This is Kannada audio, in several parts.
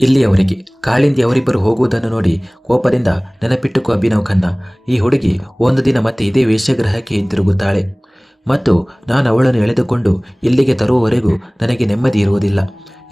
ಇಲ್ಲಿಯವರೆಗೆ ಕಾಳಿಂದಿ ಅವರಿಬ್ಬರು ಹೋಗುವುದನ್ನು ನೋಡಿ ಕೋಪದಿಂದ ನೆನಪಿಟ್ಟುಕೋ ಅಭಿನವ್ ಖನ್ನ, ಈ ಹುಡುಗಿ ಒಂದು ದಿನ ಮತ್ತೆ ಇದೇ ವೇಷಗ್ರಹಕ್ಕೆ ಹಿಂತಿರುಗುತ್ತಾಳೆ. ಮತ್ತು ನಾನು ಅವಳನ್ನು ಎಳೆದುಕೊಂಡು ಇಲ್ಲಿಗೆ ತರುವವರೆಗೂ ನನಗೆ ನೆಮ್ಮದಿ ಇರುವುದಿಲ್ಲ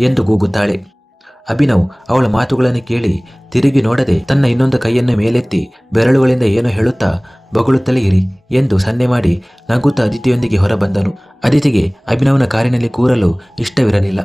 ಎಂದು ಕೂಗುತ್ತಾಳೆ. ಅಭಿನವ್ ಅವಳ ಮಾತುಗಳನ್ನು ಕೇಳಿ ತಿರುಗಿ ನೋಡದೆ ತನ್ನ ಇನ್ನೊಂದು ಕೈಯನ್ನು ಮೇಲೆತ್ತಿ ಬೆರಳುಗಳಿಂದ ಏನೋ ಹೇಳುತ್ತಾ, ಬೊಗಳುತ್ತಲೇ ಇರಿ ಎಂದು ಸನ್ನೆ ಮಾಡಿ ನಗುತ್ತಾ ಅದಿತಿಯೊಂದಿಗೆ ಹೊರಬಂದನು. ಅದಿತಿಗೆ ಅಭಿನವನ ಕಾರಿನಲ್ಲಿ ಕೂರಲು ಇಷ್ಟವಿರಲಿಲ್ಲ.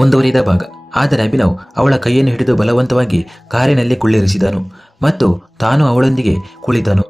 ಮುಂದುವರಿದ ಭಾಗ. ಆದರೆ ಅಭಿನವ್ ಅವಳ ಕೈಯನ್ನು ಹಿಡಿದು ಬಲವಂತವಾಗಿ ಕಾರಿನಲ್ಲಿ ಕುಳ್ಳಿರಿಸಿದನು ಮತ್ತು ತಾನು ಅವಳೊಂದಿಗೆ ಕುಳಿತನು.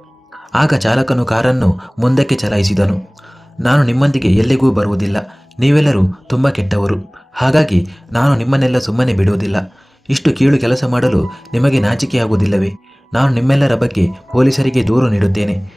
ಆಗ ಚಾಲಕನು ಕಾರನ್ನು ಮುಂದಕ್ಕೆ ಚಲಾಯಿಸಿದನು. ನಾನು ನಿಮ್ಮೊಂದಿಗೆ ಎಲ್ಲಿಗೂ ಬರುವುದಿಲ್ಲ. ನೀವೆಲ್ಲರೂ ತುಂಬ ಕೆಟ್ಟವರು. ಹಾಗಾಗಿ ನಾನು ನಿಮ್ಮನ್ನೆಲ್ಲ ಸುಮ್ಮನೆ ಬಿಡುವುದಿಲ್ಲ. ಇಷ್ಟು ಕೀಳು ಕೆಲಸ ಮಾಡಲು ನಿಮಗೆ ನಾಚಿಕೆಯಾಗುವುದಿಲ್ಲವೇ? ನಾನು ನಿಮ್ಮೆಲ್ಲರ ಬಗ್ಗೆ ಪೊಲೀಸರಿಗೆ ದೂರು ನೀಡುತ್ತೇನೆ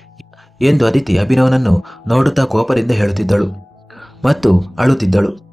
ಎಂದು ಅದಿತಿ ಅಭಿನವನನ್ನು ನೋಡುತ್ತಾ ಕೋಪದಿಂದ ಹೇಳುತ್ತಿದ್ದಳು ಮತ್ತು ಅಳುತ್ತಿದ್ದಳು.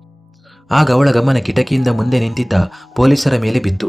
ಆಗ ಅವಳ ಗಮನ ಕಿಟಕಿಯಿಂದ ಮುಂದೆ ನಿಂತಿದ್ದ ಪೊಲೀಸರ ಮೇಲೆ ಬಿತ್ತು.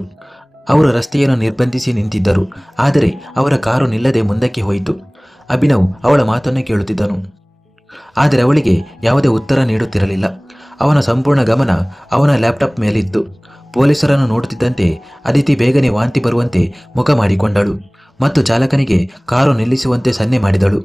ಅವರು ರಸ್ತೆಯನ್ನು ನಿರ್ಬಂಧಿಸಿ ನಿಂತಿದ್ದರು, ಆದರೆ ಅವರ ಕಾರು ನಿಲ್ಲದೆ ಮುಂದಕ್ಕೆ ಹೋಯಿತು. ಅಭಿನವ್ ಅವಳ ಮಾತನ್ನು ಕೇಳುತ್ತಿದ್ದನು. ಆದರೆ ಅವಳಿಗೆ ಯಾವುದೇ ಉತ್ತರ ನೀಡುತ್ತಿರಲಿಲ್ಲ. ಅವನ ಸಂಪೂರ್ಣ ಗಮನ ಅವನ ಲ್ಯಾಪ್ಟಾಪ್ ಮೇಲಿತ್ತು. ಪೊಲೀಸರನ್ನು ನೋಡುತ್ತಿದ್ದಂತೆ ಅದಿತಿ ಬೇಗನೆ ವಾಂತಿ ಬರುವಂತೆ ಮುಖ ಮಾಡಿಕೊಂಡಳು ಮತ್ತು ಚಾಲಕನಿಗೆ ಕಾರು ನಿಲ್ಲಿಸುವಂತೆ ಸನ್ನೆ ಮಾಡಿದಳು.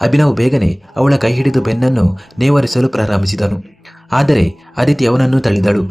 ಅಭಿನವ್ ಬೇಗನೆ ಅವಳ ಕೈ ಹಿಡಿದು ಬೆನ್ನನ್ನು ನೇವರಿಸಲು ಪ್ರಾರಂಭಿಸಿದನು. ಆದರೆ ಅದಿತಿ ಅವನನ್ನು ತಳ್ಳಿದಳು.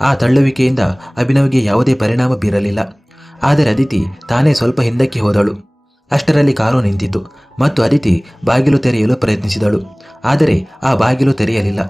ಆ ತಳ್ಳುವಿಕೆಯಿಂದ ಅಭಿನವ್ಗೆ ಯಾವುದೇ ಪರಿಣಾಮ ಬೀರಲಿಲ್ಲ. ಆದರೆ ಅದಿತಿ ತಾನೇ ಸ್ವಲ್ಪ ಹಿಂದಕ್ಕೆ ಹೋದಳು. ಅಷ್ಟರಲ್ಲಿ ಕಾರು ನಿಂತಿತು ಮತ್ತು ಅದಿತಿ ಬಾಗಿಲು ತೆರೆಯಲು ಪ್ರಯತ್ನಿಸಿದಳು. ಆದರೆ ಆ ಬಾಗಿಲು ತೆರೆಯಲಿಲ್ಲ.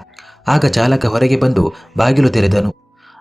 ಆಗ ಚಾಲಕ ಹೊರಗೆ ಬಂದು ಬಾಗಿಲು ತೆರೆದನು.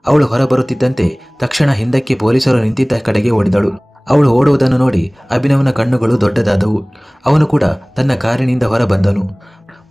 ಅವಳು ಹೊರಬರುತ್ತಿದ್ದಂತೆ ತಕ್ಷಣ ಹಿಂದಕ್ಕೆ ಪೊಲೀಸರು ನಿಂತಿದ್ದ ಕಡೆಗೆ ಓಡಿದಳು. ಅವಳು ಓಡುವುದನ್ನು ನೋಡಿ ಅಭಿನವನ ಕಣ್ಣುಗಳು ದೊಡ್ಡದಾದವು. ಅವನು ಕೂಡ ತನ್ನ ಕಾರಿನಿಂದ ಹೊರಬಂದನು.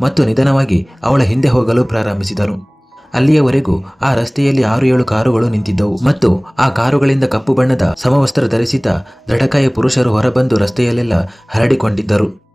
ಮತ್ತು ನಿಧಾನವಾಗಿ ಅವಳ ಹಿಂದೆ ಹೋಗಲು ಪ್ರಾರಂಭಿಸಿದನು ಅಲ್ಲಿಯವರೆಗೂ ಆ ರಸ್ತೆಯಲ್ಲಿ ಆರು ಏಳು ಕಾರುಗಳು ನಿಂತಿದ್ದವು ಮತ್ತು ಆ ಕಾರುಗಳಿಂದ ಕಪ್ಪು ಬಣ್ಣದ ಸಮವಸ್ತ್ರ ಧರಿಸಿದ ದೃಢಕಾಯ ಪುರುಷರು ಹೊರಬಂದು ರಸ್ತೆಯಲ್ಲೆಲ್ಲ ಹರಡಿಕೊಂಡಿದ್ದರು.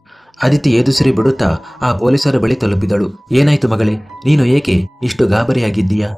ಅದಿತಿ ಏದುಸಿರಿ ಬಿಡುತ್ತಾ ಆ ಪೊಲೀಸರ ಬಳಿ ತಲುಪಿದಳು. ಏನಾಯ್ತು ಮಗಳೇ, ನೀನು ಏಕೆ ಇಷ್ಟು ಗಾಬರಿಯಾಗಿದ್ದೀಯಾ?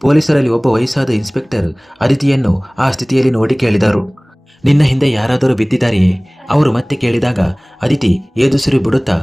ಪೊಲೀಸರಲ್ಲಿ ಒಬ್ಬ ವಯಸ್ಸಾದ ಇನ್ಸ್ಪೆಕ್ಟರ್ ಅದಿತಿಯನ್ನು ಆ ಸ್ಥಿತಿಯಲ್ಲಿ ನೋಡಿ ಕೇಳಿದರು. ನಿನ್ನ ಹಿಂದೆ ಯಾರಾದರೂ ಬಿದ್ದಿದ್ದಾರೆಯೇ? ಅವರು ಮತ್ತೆ ಕೇಳಿದಾಗ ಅದಿತಿ ಏದುಸಿರಿ ಬಿಡುತ್ತಾ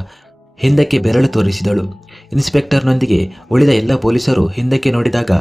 ಹಿಂದಕ್ಕೆ ಬೆರಳು ತೋರಿಸಿದಳು. ಇನ್ಸ್ಪೆಕ್ಟರ್ನೊಂದಿಗೆ ಉಳಿದ ಎಲ್ಲ ಪೊಲೀಸರು ಹಿಂದಕ್ಕೆ ನೋಡಿದಾಗ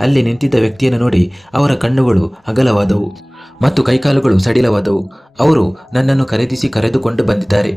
ಅಲ್ಲಿ ನಿಂತಿದ್ದ ವ್ಯಕ್ತಿಯನ್ನು ನೋಡಿ ಅವರ ಕಣ್ಣುಗಳು ಅಗಲವಾದವು ಮತ್ತು ಕೈಕಾಲುಗಳು ಸಡಿಲವಾದವು. ಅವರು ನನ್ನನ್ನು ಖರೀದಿಸಿ ಕರೆದುಕೊಂಡು ಬಂದಿದ್ದಾರೆ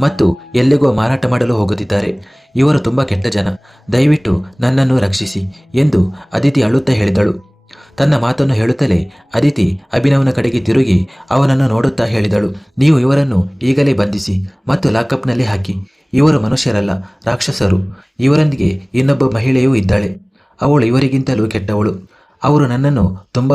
ಮತ್ತು ಎಲ್ಲಿಗೋ ಮಾರಾಟ ಮಾಡಲು ಹೋಗುತ್ತಿದ್ದಾರೆ. ಇವರು ತುಂಬ ಕೆಟ್ಟ ಜನ. ದಯವಿಟ್ಟು ನನ್ನನ್ನು ರಕ್ಷಿಸಿ ಎಂದು ಅದಿತಿ ಅಳುತ್ತಾ ಹೇಳಿದಳು. ತನ್ನ ಮಾತನ್ನು ಹೇಳುತ್ತಲೇ ಅದಿತಿ ಅಭಿನವನ ಕಡೆಗೆ ತಿರುಗಿ ಅವನನ್ನು ನೋಡುತ್ತಾ ಹೇಳಿದಳು. ನೀವು ಇವರನ್ನು ಈಗಲೇ ಬಂಧಿಸಿ ಮತ್ತು ಲಾಕಪ್ನಲ್ಲಿ ಹಾಕಿ. ಇವರು ಮನುಷ್ಯರಲ್ಲ, ರಾಕ್ಷಸರು. ಇವರೊಂದಿಗೆ ಇನ್ನೊಬ್ಬ ಮಹಿಳೆಯೂ ಇದ್ದಾಳೆ. ಅವಳು ಇವರಿಗಿಂತಲೂ ಕೆಟ್ಟವಳು. ಅವರು ನನ್ನನ್ನು ತುಂಬ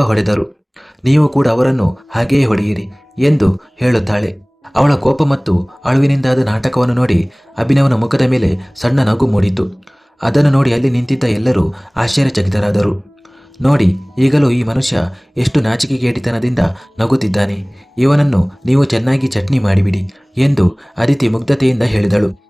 ಹೊಡೆದರು. ನೀವು ಕೂಡ ಅವರನ್ನು ಹಾಗೆಯೇ ಹೊಡೆಯಿರಿ ಎಂದು ಹೇಳುತ್ತಾಳೆ. ಅವಳ ಕೋಪ ಮತ್ತು ಅಳುವಿನಿಂದಾದ ನಾಟಕವನ್ನು ನೋಡಿ ಅಭಿನವನ ಮುಖದ ಮೇಲೆ ಸಣ್ಣ ನಗು ಮೂಡಿತು. ಅದನ್ನು ನೋಡಿ ಅಲ್ಲಿ ನಿಂತಿದ್ದ ಎಲ್ಲರೂ ಆಶ್ಚರ್ಯಚಕಿತರಾದರು. ನೋಡಿ, ಈಗಲೂ ಈ ಮನುಷ್ಯ ಎಷ್ಟು ನಾಚಿಕೆಗೇಡಿತನದಿಂದ ನಗುತ್ತಿದ್ದಾನೆ. ಇವನನ್ನು ನೀವು ಚೆನ್ನಾಗಿ ಚಟ್ನಿ ಮಾಡಿಬಿಡಿ ಎಂದು ಅದಿತಿ ಮುಗ್ಧತೆಯಿಂದ ಹೇಳಿದಳು.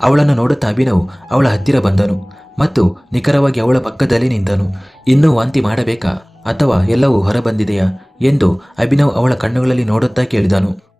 ಅವಳನ್ನು ನೋಡುತ್ತಾ ಅಭಿನವ್ ಅವಳ ಹತ್ತಿರ ಬಂದನು ಮತ್ತು ನಿಖರವಾಗಿ ಅವಳ ಪಕ್ಕದಲ್ಲಿ ನಿಂತನು. ಇನ್ನೂ ವಾಂತಿ ಮಾಡಬೇಕಾ ಅಥವಾ ಎಲ್ಲವೂ ಹೊರಬಂದಿದೆಯಾ ಎಂದು ಅಭಿನವ್ ಅವಳ ಕಣ್ಣುಗಳಲ್ಲಿ ನೋಡುತ್ತಾ ಕೇಳಿದನು.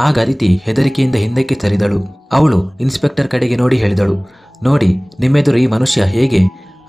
ಆಗ ಅದಿತಿ ಹೆದರಿಕೆಯಿಂದ ಹಿಂದಕ್ಕೆ ಸರಿದಳು. ಅವಳು ಇನ್ಸ್ಪೆಕ್ಟರ್ ಕಡೆಗೆ ನೋಡಿ ಹೇಳಿದಳು. ನೋಡಿ, ನಿಮ್ಮೆದುರು ಈ ಮನುಷ್ಯ ಹೇಗೆ?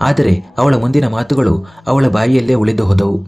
ಆದರೆ ಅವಳ ಮುಂದಿನ ಮಾತುಗಳು ಅವಳ ಬಾಯಿಯಲ್ಲೇ ಉಳಿದು ಹೋದವು.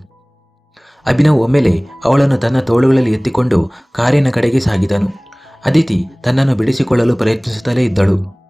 ಅಭಿನವ್ ಒಮ್ಮೆಲೆ ಅವಳನ್ನು ತನ್ನ ತೋಳುಗಳಲ್ಲಿ ಎತ್ತಿಕೊಂಡು ಕಾರಿನ ಕಡೆಗೆ ಸಾಗಿದನು. ಅದಿತಿ ತನ್ನನ್ನು ಬಿಡಿಸಿಕೊಳ್ಳಲು ಪ್ರಯತ್ನಿಸುತ್ತಲೇ ಇದ್ದಳು.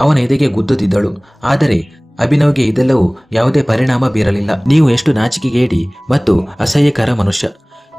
ಅವನ ಎದೆಗೆ ಗುದ್ದುತ್ತಿದ್ದಳು ಆದರೆ ಅಭಿನವ್ಗೆ ಇದೆಲ್ಲವೂ ಯಾವುದೇ ಪರಿಣಾಮ ಬೀರಲಿಲ್ಲ. ನೀವು ಎಷ್ಟು ನಾಚಿಕೆಗೇಡಿ ಮತ್ತು ಅಸಹ್ಯಕರ ಮನುಷ್ಯ.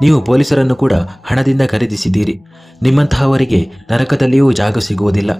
ನೀವು ಪೊಲೀಸರನ್ನು ಕೂಡ ಹಣದಿಂದ ಖರೀದಿಸಿದ್ದೀರಿ. ನಿಮ್ಮಂತಹವರಿಗೆ ನರಕದಲ್ಲಿಯೂ ಜಾಗ ಸಿಗುವುದಿಲ್ಲ.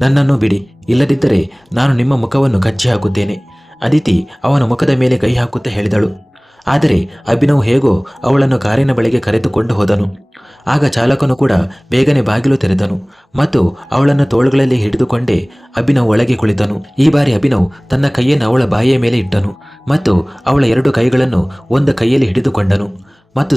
ನನ್ನನ್ನು ಬಿಡಿ. ಇಲ್ಲದಿದ್ದರೆ ನಾನು ನಿಮ್ಮ ಮುಖವನ್ನು ಕಚ್ಚಿ ಹಾಕುತ್ತೇನೆ. ಅದಿತಿ ಅವನ ಮುಖದ ಮೇಲೆ ಕೈ ಹಾಕುತ್ತಾ ಹೇಳಿದಳು. ಆದರೆ ಅಭಿನವ್ ಹೇಗೋ ಅವಳನ್ನು ಕಾರಿನ ಬಳಿಗೆ ಕರೆದುಕೊಂಡು ಹೋದನು. ಆಗ ಚಾಲಕನು ಕೂಡ ಬೇಗನೆ ಬಾಗಿಲು ತೆರೆದನು ಮತ್ತು ಅವಳನ್ನು ತೋಳುಗಳಲ್ಲಿ ಹಿಡಿದುಕೊಂಡೇ ಅಭಿನವ್ ಒಳಗೆ ಕುಳಿತನು. ಈ ಬಾರಿ ಅಭಿನವ್ ತನ್ನ ಕೈಯನ್ನು ಅವಳ ಬಾಯಿಯ ಮೇಲೆ ಇಟ್ಟನು ಮತ್ತು ಅವಳ ಎರಡು ಕೈಗಳನ್ನು ಒಂದು ಕೈಯಲ್ಲಿ ಹಿಡಿದುಕೊಂಡನು ಮತ್ತು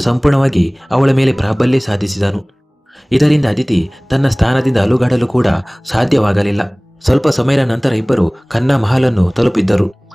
ಸಂಪೂರ್ಣವಾಗಿ ಅವಳ ಮೇಲೆ ಪ್ರಾಬಲ್ಯ ಸಾಧಿಸಿದನು. ಇದರಿಂದ ಅದಿತಿ ತನ್ನ ಸ್ಥಾನದಿಂದ ಅಲುಗಾಡಲು ಕೂಡ ಸಾಧ್ಯವಾಗಲಿಲ್ಲ. ಸ್ವಲ್ಪ ಸಮಯದ ನಂತರ ಇಬ್ಬರು ಖನ್ನಾ ಮಹಲನ್ನು ತಲುಪಿದ್ದರು.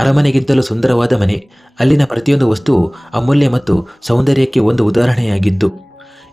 ಅರಮನೆಗಿಂತಲೂ ಸುಂದರವಾದ ಮನೆ. ಅಲ್ಲಿನ ಪ್ರತಿಯೊಂದು ವಸ್ತುವು ಅಮೂಲ್ಯ ಮತ್ತು ಸೌಂದರ್ಯಕ್ಕೆ ಒಂದು ಉದಾಹರಣೆಯಾಗಿತ್ತು.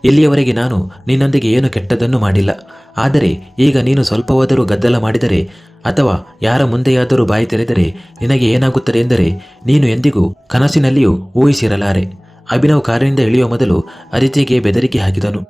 ಇಲ್ಲಿಯವರೆಗೆ ನಾನು ನಿನ್ನೊಂದಿಗೆ ಏನು ಕೆಟ್ಟದನ್ನು ಮಾಡಿಲ್ಲ? ಆದರೆ ಈಗ ನೀನು ಸ್ವಲ್ಪವಾದರೂ ಗದ್ದಲ ಮಾಡಿದರೆ ಅಥವಾ ಯಾರ ಮುಂದೆಯಾದರೂ ಬಾಯಿ ತೆರೆದರೆ ನಿನಗೆ ಏನಾಗುತ್ತದೆ ಎಂದರೆ ನೀನು ಎಂದಿಗೂ ಕನಸಿನಲ್ಲಿಯೂ ಊಹಿಸಿರಲಾರೆ. ಅಭಿನವ್ ಕಾರಿನಿಂದ ಇಳಿಯುವ ಮೊದಲು ಅದಿತಿಗೆ ಬೆದರಿಕೆ ಹಾಕಿದನು.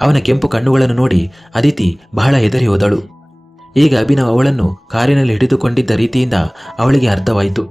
ಅವನ ಕೆಂಪು ಕಣ್ಣುಗಳನ್ನು ನೋಡಿ ಅದಿತಿ ಬಹಳ ಹೆದರಿ ಹೋದಳು. ಈಗ ಅಭಿನವ್ ಅವಳನ್ನು ಕಾರಿನಲ್ಲಿ ಹಿಡಿದುಕೊಂಡಿದ್ದ ರೀತಿಯಿಂದ ಅವಳಿಗೆ ಅರ್ಥವಾಯಿತು.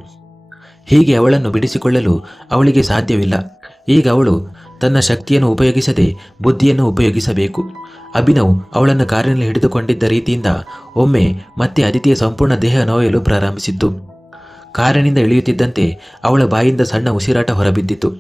ಹೀಗೆ ಅವಳನ್ನು ಬಿಡಿಸಿಕೊಳ್ಳಲು ಅವಳಿಗೆ ಸಾಧ್ಯವಿಲ್ಲ. ಈಗ ಅವಳು ತನ್ನ ಶಕ್ತಿಯನ್ನು ಉಪಯೋಗಿಸದೆ ಬುದ್ಧಿಯನ್ನು ಉಪಯೋಗಿಸಬೇಕು. ಅಭಿನವ್ ಅವಳನ್ನು ಕಾರಿನಲ್ಲಿ ಹಿಡಿದುಕೊಂಡಿದ್ದ ರೀತಿಯಿಂದ ಒಮ್ಮೆ ಮತ್ತೆ ಅದಿತಿಯ ಸಂಪೂರ್ಣ ದೇಹ ನೋಯಲು ಪ್ರಾರಂಭಿಸಿತ್ತು. ಕಾರಿನಿಂದ ಇಳಿಯುತ್ತಿದ್ದಂತೆ ಅವಳ ಬಾಯಿಂದ ಸಣ್ಣ ಉಸಿರಾಟ ಹೊರಬಿದ್ದಿತು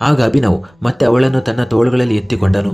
ಆಗ ಅಭಿನವ್ ಮತ್ತೆ ಅವಳನ್ನು ತನ್ನ ತೋಳುಗಳಲ್ಲಿ ಎತ್ತಿಕೊಂಡನು.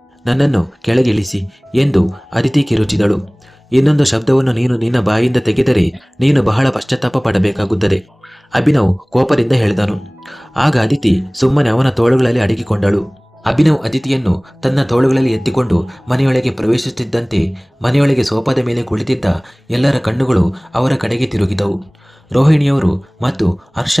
ನನ್ನನ್ನು ಕೆಳಗೆ ಇಳಿಸಿ ಎಂದು ಅದಿತಿ ಕಿರುಚಿದಳು. ಇನ್ನೊಂದು ಶಬ್ದವನ್ನು ನೀನು ನಿನ್ನ ಬಾಯಿಂದ ತೆಗೆದರೆ ನೀನು ಬಹಳ ಪಶ್ಚಾತ್ತಾಪ ಪಡಬೇಕಾಗುತ್ತದೆ. ಅಭಿನವ್ ಕೋಪದಿಂದ ಹೇಳಿದನು. ಆಗ ಅದಿತಿ ಸುಮ್ಮನೆ ಅವನ ತೋಳುಗಳಲ್ಲಿ ಅಡಗಿಕೊಂಡಳು. ಅಭಿನವ್ ಅದಿತಿಯನ್ನು ತನ್ನ ತೋಳುಗಳಲ್ಲಿ ಎತ್ತಿಕೊಂಡು ಮನೆಯೊಳಗೆ ಪ್ರವೇಶಿಸುತ್ತಿದ್ದಂತೆ ಮನೆಯೊಳಗೆ ಸೋಫಾದ ಮೇಲೆ ಕುಳಿತಿದ್ದ ಎಲ್ಲರ ಕಣ್ಣುಗಳು ಅವರ ಕಡೆಗೆ ತಿರುಗಿದವು. ರೋಹಿಣಿಯವರು ಮತ್ತು ಹರ್ಷ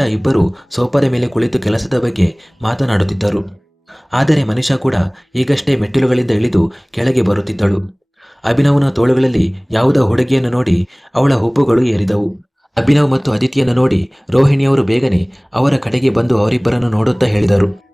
ಇಬ್ಬರು ಸೋಫಾದ ಮೇಲೆ ಕುಳಿತು ಕೆಲಸದ ಬಗ್ಗೆ ಮಾತನಾಡುತ್ತಿದ್ದರು. ಆದರೆ ಮನುಷ್ಯ ಕೂಡ ಈಗಷ್ಟೇ ಮೆಟ್ಟಿಲುಗಳಿಂದ ಇಳಿದು ಕೆಳಗೆ ಬರುತ್ತಿದ್ದಳು. ಅಭಿನವನ ತೋಳುಗಳಲ್ಲಿ ಯಾವುದೋ ಹುಡುಗಿಯನ್ನು ನೋಡಿ ಅವಳ ಹುಬ್ಬುಗಳು ಏರಿದವು. ಅಭಿನವ್ ಮತ್ತು ಅದಿತಿಯನ್ನು ನೋಡಿ ರೋಹಿಣಿಯವರು ಬೇಗನೆ ಅವರ ಕಡೆಗೆ ಬಂದು ಅವರಿಬ್ಬರನ್ನು ನೋಡುತ್ತಾ ಹೇಳಿದರು.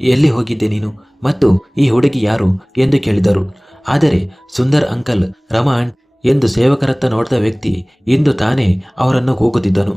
ಎಲ್ಲಿ ಹೋಗಿದ್ದೆ ನೀನು? ಮತ್ತು ಈ ಹುಡುಗಿ ಯಾರು ಎಂದು ಕೇಳಿದರು. ಆದರೆ ಸುಂದರ್ ಅಂಕಲ್, ರಮಾ ಆಂಟ್ ಎಂದು ಸೇವಕರತ್ತ ನೋಡಿದ ವ್ಯಕ್ತಿ ಇಂದು ತಾನೇ ಅವರನ್ನು ಕೂಗುತ್ತಿದ್ದನು.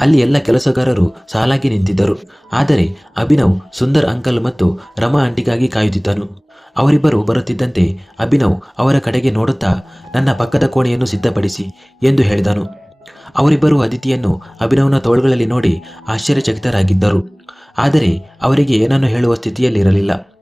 ಅಲ್ಲಿ ಎಲ್ಲ ಕೆಲಸಗಾರರು ಸಾಲಾಗಿ ನಿಂತಿದ್ದರು. ಆದರೆ ಅಭಿನವ್, ಸುಂದರ್ ಅಂಕಲ್ ಮತ್ತು ರಮಾ ಆಂಟಿಗಾಗಿ ಕಾಯುತ್ತಿದ್ದನು. ಅವರಿಬ್ಬರು ಬರುತ್ತಿದ್ದಂತೆ ಅಭಿನವ್ ಅವರ ಕಡೆಗೆ ನೋಡುತ್ತಾ, ನನ್ನ ಪಕ್ಕದ ಕೋಣೆಯನ್ನು ಸಿದ್ಧಪಡಿಸಿ ಎಂದು ಹೇಳಿದನು. ಅವರಿಬ್ಬರು ಅದಿತಿಯನ್ನು ಅಭಿನವ್ನ ತೋಳುಗಳಲ್ಲಿ ನೋಡಿ ಆಶ್ಚರ್ಯಚಕಿತರಾಗಿದ್ದರು. ಆದರೆ ಅವರಿಗೆ ಏನನ್ನು ಹೇಳುವ ಸ್ಥಿತಿಯಲ್ಲಿರಲಿಲ್ಲ.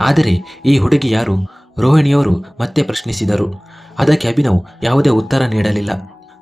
ಆದರೆ ಈ ಹುಡುಗಿ ಯಾರು? ರೋಹಿಣಿಯವರು ಮತ್ತೆ ಪ್ರಶ್ನಿಸಿದರು. ಅದಕ್ಕೆ ಅಭಿನವ್ ಯಾವುದೇ ಉತ್ತರ ನೀಡಲಿಲ್ಲ.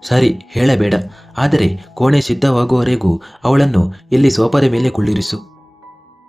ಸರಿ, ಹೇಳಬೇಡ. ಆದರೆ ಕೋಣೆ ಸಿದ್ಧವಾಗುವವರೆಗೂ ಅವಳನ್ನು ಇಲ್ಲಿ ಸೋಪದ ಮೇಲೆ ಕುಳ್ಳಿರಿಸು.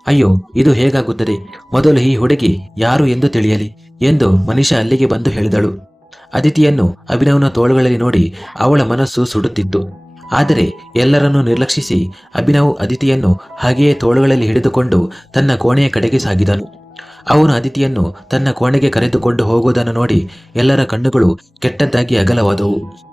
ಅಯ್ಯೋ, ಇದು ಹೇಗಾಗುತ್ತದೆ? ಮೊದಲು ಈ ಹುಡುಗಿ ಯಾರು ಎಂದು ತಿಳಿಯಲಿ ಎಂದು ಮನಿಷಾ ಅಲ್ಲಿಗೆ ಬಂದು ಹೇಳಿದಳು. ಅದಿತಿಯನ್ನು ಅಭಿನವ್ನ ತೋಳುಗಳಲ್ಲಿ ನೋಡಿ ಅವಳ ಮನಸ್ಸು ಸುಡುತ್ತಿತ್ತು. ಆದರೆ ಎಲ್ಲರನ್ನೂ ನಿರ್ಲಕ್ಷಿಸಿ ಅಭಿನವ್ ಅದಿತಿಯನ್ನು ಹಾಗೆಯೇ ತೋಳುಗಳಲ್ಲಿ ಹಿಡಿದುಕೊಂಡು ತನ್ನ ಕೋಣೆಯ ಕಡೆಗೆ ಸಾಗಿದನು. ಅವನು ಅದಿತಿಯನ್ನು ತನ್ನ ಕೋಣೆಗೆ ಕರೆದುಕೊಂಡು ಹೋಗುವುದನ್ನು ನೋಡಿ ಎಲ್ಲರ ಕಣ್ಣುಗಳು ಕೆಟ್ಟದ್ದಾಗಿ ಅಗಲವಾದವು.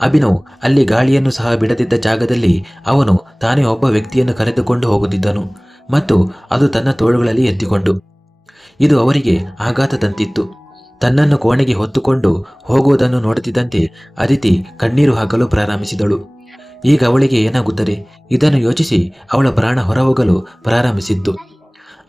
ಅಭಿನವ್ ಅಲ್ಲಿ ಗಾಳಿಯನ್ನು ಸಹ ಬಿಡದಿದ್ದ ಜಾಗದಲ್ಲಿ ಅವನು ತಾನೇ ಒಬ್ಬ ವ್ಯಕ್ತಿಯನ್ನು ಕರೆದುಕೊಂಡು ಹೋಗುತ್ತಿದ್ದನು ಮತ್ತು ಅದು ತನ್ನ ತೋಳುಗಳಲ್ಲಿ ಎತ್ತಿಕೊಂಡು ಇದು ಅವರಿಗೆ ಆಘಾತದಂತಿತ್ತು. ತನ್ನನ್ನು ಕೋಣೆಗೆ ಹೊತ್ತುಕೊಂಡು ಹೋಗುವುದನ್ನು ನೋಡುತ್ತಿದ್ದಂತೆ ಅದಿತಿ ಕಣ್ಣೀರು ಹಾಕಲು ಪ್ರಾರಂಭಿಸಿದಳು. ಈಗ ಅವಳಿಗೆ ಏನಾಗುತ್ತದೆ? ಇದನ್ನು ಯೋಚಿಸಿ ಅವಳ ಪ್ರಾಣ ಹೊರಹೋಗಲು ಪ್ರಾರಂಭಿಸಿತ್ತು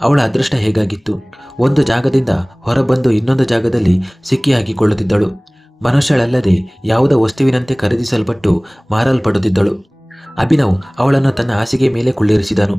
ಅವಳ ಅದೃಷ್ಟ ಹೇಗಾಗಿತ್ತು? ಒಂದು ಜಾಗದಿಂದ ಹೊರಬಂದು ಇನ್ನೊಂದು ಜಾಗದಲ್ಲಿ ಸಿಕ್ಕಿ ಹಾಕಿಕೊಳ್ಳುತ್ತಿದ್ದಳು ಮನುಷ್ಯಳಲ್ಲದೆ ಯಾವುದೋ ವಸ್ತುವಿನಂತೆ ಖರೀದಿಸಲ್ಪಟ್ಟು ಮಾರಲ್ಪಡುತ್ತಿದ್ದಳು. ಅಭಿನವ್ ಅವಳನ್ನು ತನ್ನ ಹಾಸಿಗೆ ಮೇಲೆ ಕುಳ್ಳಿರಿಸಿದನು.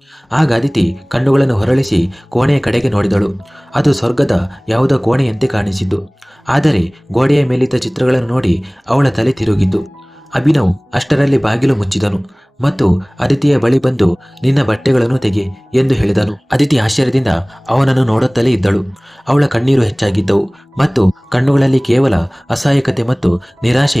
ಆಗ ಅದಿತಿ ಕಣ್ಣುಗಳನ್ನು ಹೊರಳಿಸಿ ಕೋಣೆಯ ಕಡೆಗೆ ನೋಡಿದಳು. ಅದು ಸ್ವರ್ಗದ ಯಾವುದೋ ಕೋಣೆಯಂತೆ ಕಾಣಿಸಿದ್ದು. ಆದರೆ ಗೋಡೆಯ ಮೇಲಿದ್ದ ಚಿತ್ರಗಳನ್ನು ನೋಡಿ ಅವಳ ತಲೆ ತಿರುಗಿದ್ದು. ಅಭಿನವ್ ಅಷ್ಟರಲ್ಲಿ ಬಾಗಿಲು ಮುಚ್ಚಿದನು ಮತ್ತು ಅದಿತಿಯ ಬಳಿ ಬಂದು, ನಿನ್ನ ಬಟ್ಟೆಗಳನ್ನು ತೆಗೆ ಎಂದು ಹೇಳಿದನು. ಅದಿತಿ ಆಶ್ಚರ್ಯದಿಂದ ಅವನನ್ನು ನೋಡುತ್ತಲೇ ಇದ್ದಳು. ಅವಳ ಕಣ್ಣೀರು ಹೆಚ್ಚಾಗಿದ್ದವು ಮತ್ತು ಕಣ್ಣುಗಳಲ್ಲಿ ಕೇವಲ ಅಸಹಾಯಕತೆ ಮತ್ತು ನಿರಾಶೆ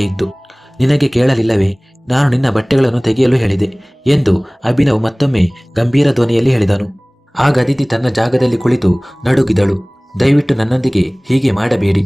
ಇತ್ತು ನಿನಗೆ ಕೇಳಲಿಲ್ಲವೇ? ನಾನು ನಿನ್ನ ಬಟ್ಟೆಗಳನ್ನು ತೆಗೆಯಲು ಹೇಳಿದೆ ಎಂದು ಅಭಿನವ್ ಮತ್ತೊಮ್ಮೆ ಗಂಭೀರ ಧ್ವನಿಯಲ್ಲಿ ಹೇಳಿದನು. ಆಗ ಅದಿತಿ ತನ್ನ ಜಾಗದಲ್ಲಿ ಕುಳಿತು ನಡುಗಿದಳು. ದಯವಿಟ್ಟು ನನ್ನೊಂದಿಗೆ ಹೀಗೆ ಮಾಡಬೇಡಿ.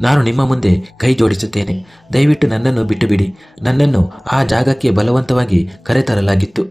ನಾನು ನಿಮ್ಮ ಮುಂದೆ ಕೈ ಜೋಡಿಸುತ್ತೇನೆ. ದಯವಿಟ್ಟು ನನ್ನನ್ನು ಬಿಟ್ಟುಬಿಡಿ. ನನ್ನನ್ನು ಆ ಜಾಗಕ್ಕೆ ಬಲವಂತವಾಗಿ ಕರೆತರಲಾಗಿತ್ತು.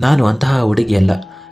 ನಾನು ಅಂತಹ ಹುಡುಗಿಯಲ್ಲ.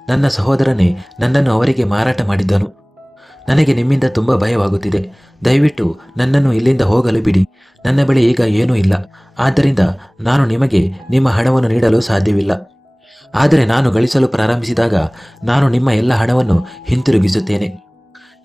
ನನ್ನ ಸಹೋದರನೇ ನನ್ನನ್ನು ಅವರಿಗೆ ಮಾರಾಟ ಮಾಡಿದ್ದನು. ನನಗೆ ನಿಮ್ಮಿಂದ ತುಂಬ ಭಯವಾಗುತ್ತಿದೆ. ದಯವಿಟ್ಟು ನನ್ನನ್ನು ಇಲ್ಲಿಂದ ಹೋಗಲು ಬಿಡಿ. ನನ್ನ ಬಳಿ ಈಗ ಏನೂ ಇಲ್ಲ. ಆದ್ದರಿಂದ ನಾನು ನಿಮಗೆ ನಿಮ್ಮ ಹಣವನ್ನು ನೀಡಲು ಸಾಧ್ಯವಿಲ್ಲ. ಆದರೆ ನಾನು ಗಳಿಸಲು ಪ್ರಾರಂಭಿಸಿದಾಗ ನಾನು ನಿಮ್ಮ ಎಲ್ಲ ಹಣವನ್ನು ಹಿಂತಿರುಗಿಸುತ್ತೇನೆ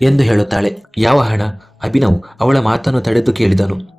ಎಂದು ಹೇಳುತ್ತಾಳೆ. ಯಾವ ಹಣ? ಅಭಿನವ್ ಅವಳ ಮಾತನ್ನು ತಡೆದು ಕೇಳಿದನು.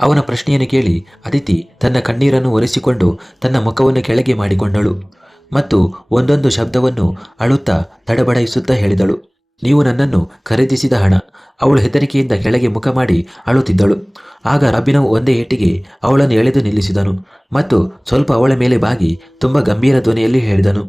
ಅವನ ಪ್ರಶ್ನೆಯನ್ನು ಕೇಳಿ ಅದಿತಿ ತನ್ನ ಕಣ್ಣೀರನ್ನು ಒರೆಸಿಕೊಂಡು ತನ್ನ ಮುಖವನ್ನು ಕೆಳಗೆ ಮಾಡಿಕೊಂಡಳು ಮತ್ತು ಒಂದೊಂದು ಶಬ್ದವನ್ನು ಅಳುತ್ತಾ ತಡಬಡಾಯಿಸುತ್ತಾ ಹೇಳಿದಳು. ನೀವು ನನ್ನನ್ನು ಖರೀದಿಸಿದ ಹಣ ಅವಳು ಹೆದರಿಕೆಯಿಂದ ಕೆಳಗೆ ಮುಖ ಮಾಡಿ ಅಳುತ್ತಿದ್ದಳು. ಆಗ ಅಭಿನವ್ ಒಂದೇ ಏಟಿಗೆ ಅವಳನ್ನು ಎಳೆದು ನಿಲ್ಲಿಸಿದನು ಮತ್ತು ಸ್ವಲ್ಪ ಅವಳ ಮೇಲೆ ಬಾಗಿ ತುಂಬ ಗಂಭೀರ ಧ್ವನಿಯಲ್ಲಿ ಹೇಳಿದನು,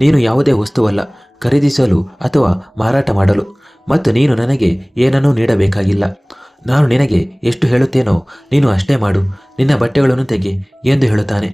ನೀನು ಯಾವುದೇ ವಸ್ತುವಲ್ಲ, ಖರೀದಿಸಲು ಅಥವಾ ಮಾರಾಟ ಮಾಡಲು, ಮತ್ತು ನೀನು ನನಗೆ ಏನನ್ನೂ ನೀಡಬೇಕಾಗಿಲ್ಲ. ನಾನು ನಿನಗೆ ಎಷ್ಟು ಹೇಳುತ್ತೇನೋ ನೀನು ಅಷ್ಟೇ ಮಾಡು, ನಿನ್ನ ಬಟ್ಟೆಗಳನ್ನು ತೆಗೆ ಎಂದು ಹೇಳುತ್ತಾನೆ.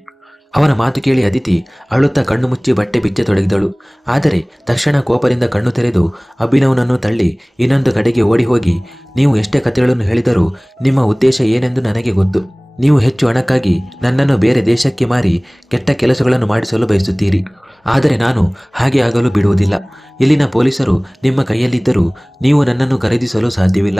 ಅವನ ಮಾತು ಕೇಳಿ ಅದಿತಿ ಅಳುತ್ತಾ ಕಣ್ಣು ಮುಚ್ಚಿ ಬಟ್ಟೆ ಬಿಚ್ಚತೊಡಗಿದಳು ಆದರೆ ತಕ್ಷಣ ಕೋಪದಿಂದ ಕಣ್ಣು ತೆರೆದು, ಅಭಿನವ್ನನ್ನು ತಳ್ಳಿ ಇನ್ನೊಂದು ಕಡೆಗೆ ಓಡಿ ಹೋಗಿ, ನೀವು ಎಷ್ಟೇ ಕಥೆಗಳನ್ನು ಹೇಳಿದರೂ ನಿಮ್ಮ ಉದ್ದೇಶ ಏನೆಂದು ನನಗೆ ಗೊತ್ತು. ನೀವು ಹೆಚ್ಚು ಹಣಕ್ಕಾಗಿ ನನ್ನನ್ನು ಬೇರೆ ದೇಶಕ್ಕೆ ಮಾರಿ ಕೆಟ್ಟ ಕೆಲಸಗಳನ್ನು ಮಾಡಿಸಲು ಬಯಸುತ್ತೀರಿ. ಆದರೆ ನಾನು ಹಾಗೆ ಆಗಲು ಬಿಡುವುದಿಲ್ಲ. ಇಲ್ಲಿನ ಪೊಲೀಸರು ನಿಮ್ಮ ಕೈಯಲ್ಲಿದ್ದರೂ ನೀವು ನನ್ನನ್ನು ಖರೀದಿಸಲು ಸಾಧ್ಯವಿಲ್ಲ.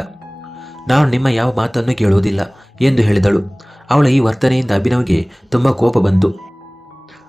ನಾನು ನಿಮ್ಮ ಯಾವ ಮಾತನ್ನು ಕೇಳುವುದಿಲ್ಲ ಎಂದು ಹೇಳಿದಳು. ಅವಳ ಈ ವರ್ತನೆಯಿಂದ ಅಭಿನವ್ಗೆ ತುಂಬ ಕೋಪ ಬಂತು.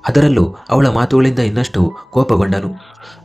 ಅದರಲ್ಲೂ ಅವಳ ಮಾತುಗಳಿಂದ ಇನ್ನಷ್ಟು ಕೋಪಗೊಂಡನು.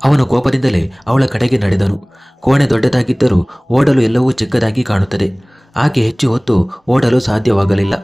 ಅವನು ಕೋಪದಿಂದಲೇ ಅವಳ ಕಡೆಗೆ ನಡೆದನು. ಕೋಣೆ ದೊಡ್ಡದಾಗಿದ್ದರೂ ಓಡಲು ಎಲ್ಲವೂ ಚಿಕ್ಕದಾಗಿ ಕಾಣುತ್ತದೆ. ಆಕೆ ಹೆಚ್ಚು ಹೊತ್ತು ಓಡಲು ಸಾಧ್ಯವಾಗಲಿಲ್ಲ.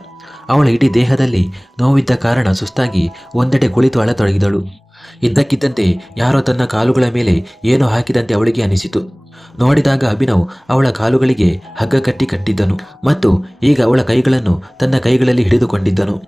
ಅವಳ ಇಡೀ ದೇಹದಲ್ಲಿ ನೋವಿದ್ದ ಕಾರಣ ಸುಸ್ತಾಗಿ ಒಂದೆಡೆ ಕುಳಿತು ಅಳತೊಡಗಿದಳು. ಇದ್ದಕ್ಕಿದ್ದಂತೆ ಯಾರೋ ತನ್ನ ಕಾಲುಗಳ ಮೇಲೆ ಏನೋ ಹಾಕಿದಂತೆ ಅವಳಿಗೆ ಅನಿಸಿತು. ನೋಡಿದಾಗ ಅಭಿನವ್ ಅವಳ ಕಾಲುಗಳಿಗೆ ಹಗ್ಗ ಕಟ್ಟಿ ಕಟ್ಟಿದ್ದನು ಮತ್ತು ಈಗ ಅವಳ ಕೈಗಳನ್ನು ತನ್ನ ಕೈಗಳಲ್ಲಿ ಹಿಡಿದುಕೊಂಡಿದ್ದನು.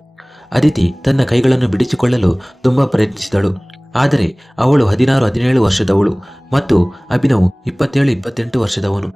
ಅದಿತಿ ತನ್ನ ಕೈಗಳನ್ನು ಬಿಡಿಸಿಕೊಳ್ಳಲು ತುಂಬ ಪ್ರಯತ್ನಿಸಿದಳು. ಆದರೆ ಅವಳು ಹದಿನಾರು ಹದಿನೇಳು ವರ್ಷದವಳು ಮತ್ತು ಅಭಿನವ್ ಇಪ್ಪತ್ತೇಳು ಇಪ್ಪತ್ತೆಂಟು ವರ್ಷದವನು.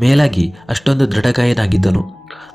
ಮೇಲಾಗಿ ಅಷ್ಟೊಂದು ದೃಢಗಾಯನಾಗಿದ್ದನು.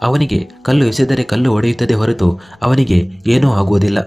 ಅವನಿಗೆ ಕಲ್ಲು ಎಸೆದರೆ ಕಲ್ಲು ಒಡೆಯುತ್ತದೆ ಹೊರತು ಅವನಿಗೆ ಏನೂ ಆಗುವುದಿಲ್ಲ.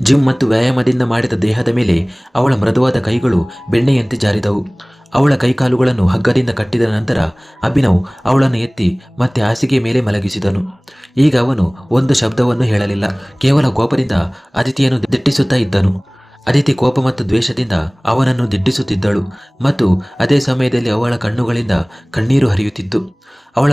ಜಿಮ್ ಮತ್ತು ವ್ಯಾಯಾಮದಿಂದ ಮಾಡಿದ ದೇಹದ ಮೇಲೆ ಅವಳ ಮೃದುವಾದ ಕೈಗಳು ಬೆಣ್ಣೆಯಂತೆ ಜಾರಿದವು. ಅವಳ ಕೈಕಾಲುಗಳನ್ನು ಹಗ್ಗದಿಂದ ಕಟ್ಟಿದ ನಂತರ ಅಭಿನವ್ ಅವಳನ್ನು ಎತ್ತಿ ಮತ್ತೆ ಹಾಸಿಗೆ ಮೇಲೆ ಮಲಗಿಸಿದನು. ಈಗ ಅವನು ಒಂದು ಶಬ್ದವನ್ನು ಹೇಳಲಿಲ್ಲ. ಕೇವಲ ಕೋಪದಿಂದ ಅದಿತಿಯನ್ನು ದಿಟ್ಟಿಸುತ್ತಾ ಇದ್ದನು. ಅದಿತಿ ಕೋಪ ಮತ್ತು ದ್ವೇಷದಿಂದ ಅವನನ್ನು ದಿಟ್ಟಿಸುತ್ತಿದ್ದಳು ಮತ್ತು ಅದೇ ಸಮಯದಲ್ಲಿ ಅವಳ ಕಣ್ಣುಗಳಿಂದ ಕಣ್ಣೀರು ಹರಿಯುತ್ತಿತ್ತು. ಅವಳ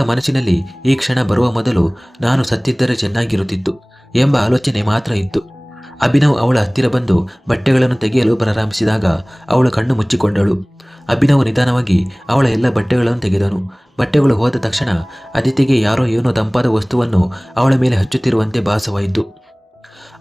ಮನಸ್ಸಿನಲ್ಲಿ ಈ ಕ್ಷಣ ಬರುವ ಮೊದಲು ನಾನು ಸತ್ತಿದ್ದರೆ ಚೆನ್ನಾಗಿರುತ್ತಿತ್ತು ಎಂಬ ಆಲೋಚನೆ ಮಾತ್ರ ಇತ್ತು. ಅಭಿನವ್ ಅವಳ ಹತ್ತಿರ ಬಂದು ಬಟ್ಟೆಗಳನ್ನು ತೆಗೆಯಲು ಪ್ರಾರಂಭಿಸಿದಾಗ ಅವಳು ಕಣ್ಣು ಮುಚ್ಚಿಕೊಂಡಳು. ಅಭಿನವ್ ನಿಧಾನವಾಗಿ ಅವಳ ಎಲ್ಲ ಬಟ್ಟೆಗಳನ್ನು ತೆಗೆದನು. ಬಟ್ಟೆಗಳು ಹೋದ ತಕ್ಷಣ ಅದಿತಿಗೆ ಯಾರೋ ಏನೋ ತಂಪಾದ ವಸ್ತುವನ್ನು ಅವಳ ಮೇಲೆ ಹಚ್ಚುತ್ತಿರುವಂತೆ ಭಾಸವಾಯಿತು.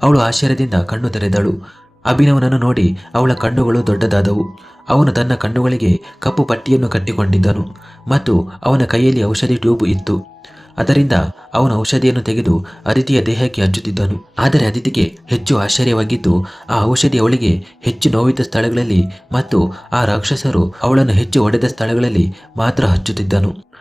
ಅವಳು ಆಶ್ಚರ್ಯದಿಂದ ಕಣ್ಣು ತೆರೆದಳು. ಅಭಿನವನನ್ನು ನೋಡಿ ಅವಳ ಕಣ್ಣುಗಳು ದೊಡ್ಡದಾದವು. ಅವನು ತನ್ನ ಕಣ್ಣುಗಳಿಗೆ ಕಪ್ಪು ಪಟ್ಟಿಯನ್ನು ಕಟ್ಟಿಕೊಂಡಿದ್ದನು ಮತ್ತು ಅವನ ಕೈಯಲ್ಲಿ ಔಷಧಿ ಟ್ಯೂಬ್ ಇತ್ತು. ಅದರಿಂದ ಅವನು ಔಷಧಿಯನ್ನು ತೆಗೆದು ಅದಿತಿಯ ದೇಹಕ್ಕೆ ಹಚ್ಚುತ್ತಿದ್ದನು ಆದರೆ ಅದಿತಿಗೆ ಹೆಚ್ಚು ಆಶ್ಚರ್ಯವಾಗಿದ್ದು, ಆ ಔಷಧಿ ಅವಳಿಗೆ ಹೆಚ್ಚು ನೋವಿದ್ದ ಸ್ಥಳಗಳಲ್ಲಿ ಮತ್ತು ಆ ರಾಕ್ಷಸರು ಅವಳನ್ನು ಹೆಚ್ಚು ಒಡೆದ ಸ್ಥಳಗಳಲ್ಲಿ ಮಾತ್ರ ಹಚ್ಚುತ್ತಿದ್ದನು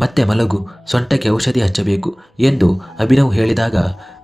ಮತ್ತೆ ಮಲಗು, ಸೊಂಟಕ್ಕೆ ಔಷಧಿ ಹಚ್ಚಬೇಕು ಎಂದು ಅಭಿನವ್ ಹೇಳಿದಾಗ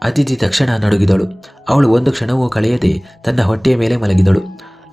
ಅದಿತಿ ತಕ್ಷಣ ನಡುಗಿದಳು. ಅವಳು ಒಂದು ಕ್ಷಣವೂ ಕಳೆಯದೆ ತನ್ನ ಹೊಟ್ಟೆಯ ಮೇಲೆ ಮಲಗಿದಳು.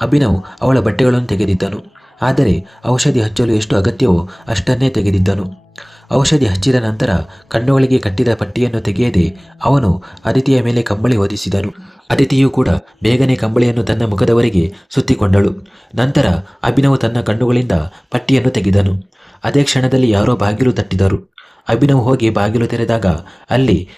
ಅಭಿನವ್ ಅವಳ ಬಟ್ಟೆಗಳನ್ನು ತೆಗೆದಿದ್ದನು. ಆದರೆ ಔಷಧಿ ಹಚ್ಚಲು ಎಷ್ಟು ಅಗತ್ಯವೋ ಅಷ್ಟನ್ನೇ ತೆಗೆದಿದ್ದನು. ಔಷಧಿ ಹಚ್ಚಿದ ನಂತರ ಕಣ್ಣುಗಳಿಗೆ ಕಟ್ಟಿದ ಪಟ್ಟಿಯನ್ನು ತೆಗೆಯದೆ ಅವನು ಅದಿತಿಯ ಮೇಲೆ ಕಂಬಳಿ ಹೊದಿಸಿದನು. ಅದಿತಿಯು ಕೂಡ ಬೇಗನೆ ಕಂಬಳಿಯನ್ನು ತನ್ನ ಮುಖದವರೆಗೆ ಸುತ್ತಿಕೊಂಡಳು. ನಂತರ ಅಭಿನವ್ ತನ್ನ ಕಣ್ಣುಗಳಿಂದ ಪಟ್ಟಿಯನ್ನು ತೆಗೆದನು. ಅದೇ ಕ್ಷಣದಲ್ಲಿ ಯಾರೋ ಬಾಗಿಲು ತಟ್ಟಿದರು. ಅಭಿನವ್ ಹೋಗಿ ಬಾಗಿಲು ತೆರೆದಾಗ ಅಲ್ಲಿ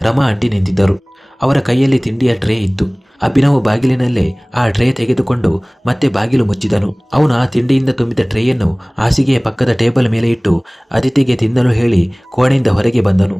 ರಮಾ ಅಂಟಿ ನಿಂತಿದ್ದರು. ಅವರ ಕೈಯಲ್ಲಿ ತಿಂಡಿಯ ಟ್ರೇ ಇತ್ತು. ಅಭಿನವ್ ಬಾಗಿಲಿನಲ್ಲೇ ಆ ಟ್ರೇ ತೆಗೆದುಕೊಂಡು ಮತ್ತೆ ಬಾಗಿಲು ಮುಚ್ಚಿದನು. ಅವನು ಆ ತಿಂಡಿಯಿಂದ ತುಂಬಿದ ಟ್ರೇಯನ್ನು ಹಾಸಿಗೆಯ ಪಕ್ಕದ ಟೇಬಲ್ ಮೇಲೆ ಇಟ್ಟು ಅದಿತಿಗೆ ತಿನ್ನಲು ಹೇಳಿ ಕೋಣೆಯಿಂದ ಹೊರಗೆ ಬಂದನು.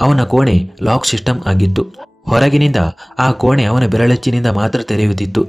ಅವನ ಕೋಣೆ ಲಾಕ್ ಸಿಸ್ಟಮ್ ಆಗಿತ್ತು. ಹೊರಗಿನಿಂದ ಆ ಕೋಣೆ ಅವನ ಬೆರಳಚ್ಚಿನಿಂದ ಮಾತ್ರ ತೆರೆಯುತ್ತಿತ್ತು.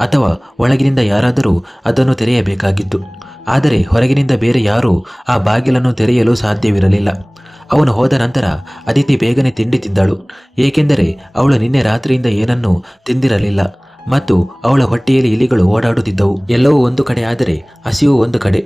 ಅಥವಾ ಒಳಗಿನಿಂದ ಯಾರಾದರೂ ಅದನ್ನು ತೆರೆಯಬೇಕಾಗಿತ್ತು. ಆದರೆ ಹೊರಗಿನಿಂದ ಬೇರೆ ಯಾರೂ ಆ ಬಾಗಿಲನ್ನು ತೆರೆಯಲು ಸಾಧ್ಯವಿರಲಿಲ್ಲ. ಅವನು ಹೋದ ನಂತರ ಅದಿತಿ ಬೇಗನೆ ತಿಂಡಿ ತಿಂದಳು ಏಕೆಂದರೆ ಅವಳು ನಿನ್ನೆ ರಾತ್ರಿಯಿಂದ ಏನನ್ನೂ ತಿಂದಿರಲಿಲ್ಲ ಮತ್ತು ಅವಳ ಹೊಟ್ಟೆಯಲ್ಲಿ ಇಲಿಗಳು ಓಡಾಡುತ್ತಿದ್ದವು. ಎಲ್ಲವೂ ಒಂದು ಕಡೆ ಆದರೆ ಹಸಿವು ಒಂದು ಕಡೆ.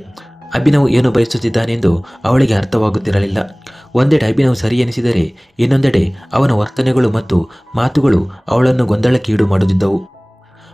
ಅಭಿನವ್ ಏನು ಬಯಸುತ್ತಿದ್ದಾನೆಂದು ಅವಳಿಗೆ ಅರ್ಥವಾಗುತ್ತಿರಲಿಲ್ಲ. ಒಂದೆಡೆ ಅಭಿನವ್ ಸರಿ ಎನಿಸಿದರೆ ಇನ್ನೊಂದೆಡೆ ಅವನ ವರ್ತನೆಗಳು ಮತ್ತು ಮಾತುಗಳು ಅವಳನ್ನು ಗೊಂದಲಕ್ಕೀಡು ಮಾಡುತ್ತಿದ್ದವು.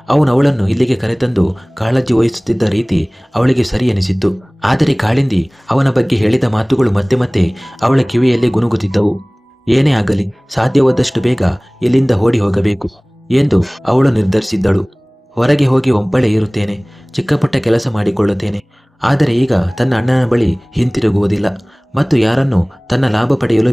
ಅವನು ಅವಳನ್ನು ಇಲ್ಲಿಗೆ ಕರೆತಂದು ಕಾಳಜಿ ವಹಿಸುತ್ತಿದ್ದ ರೀತಿ ಅವಳಿಗೆ ಸರಿ ಎನಿಸಿತ್ತು ಆದರೆ ಕಾಳಿಂದಿ ಅವನ ಬಗ್ಗೆ ಹೇಳಿದ ಮಾತುಗಳು ಮತ್ತೆ ಮತ್ತೆ ಅವಳ ಕಿವಿಯಲ್ಲಿ ಗುನುಗುತ್ತಿದ್ದವು ಏನೇ ಆಗಲಿ, ಸಾಧ್ಯವಾದಷ್ಟು ಬೇಗ ಇಲ್ಲಿಂದ ಓಡಿ ಹೋಗಬೇಕು ಎಂದು ಅವಳು ನಿರ್ಧರಿಸಿದ್ದಳು. ಹೊರಗೆ ಹೋಗಿ ಒಂಪಳೆ ಇರುತ್ತೇನೆ, ಚಿಕ್ಕಪಟ್ಟ ಕೆಲಸ ಮಾಡಿಕೊಳ್ಳುತ್ತೇನೆ. ಆದರೆ ಈಗ ತನ್ನ ಅಣ್ಣನ ಬಳಿ ಹಿಂತಿರುಗುವುದಿಲ್ಲ ಮತ್ತು ಯಾರನ್ನು ತನ್ನ ಲಾಭ ಪಡೆಯಲು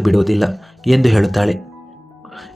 ಬಿಡುವುದಿಲ್ಲ ಎಂದು ಹೇಳುತ್ತಾಳೆ.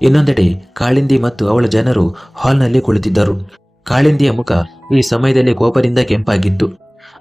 ಇನ್ನೊಂದೆಡೆ ಕಾಳಿಂದಿ ಮತ್ತು ಅವಳ ಜನರು ಹಾಲ್ನಲ್ಲಿ ಕುಳಿತಿದ್ದರು. ಕಾಳಿಂದಿಯ ಮುಖ ಈ ಸಮಯದಲ್ಲಿ ಕೋಪದಿಂದ ಕೆಂಪಾಗಿತ್ತು.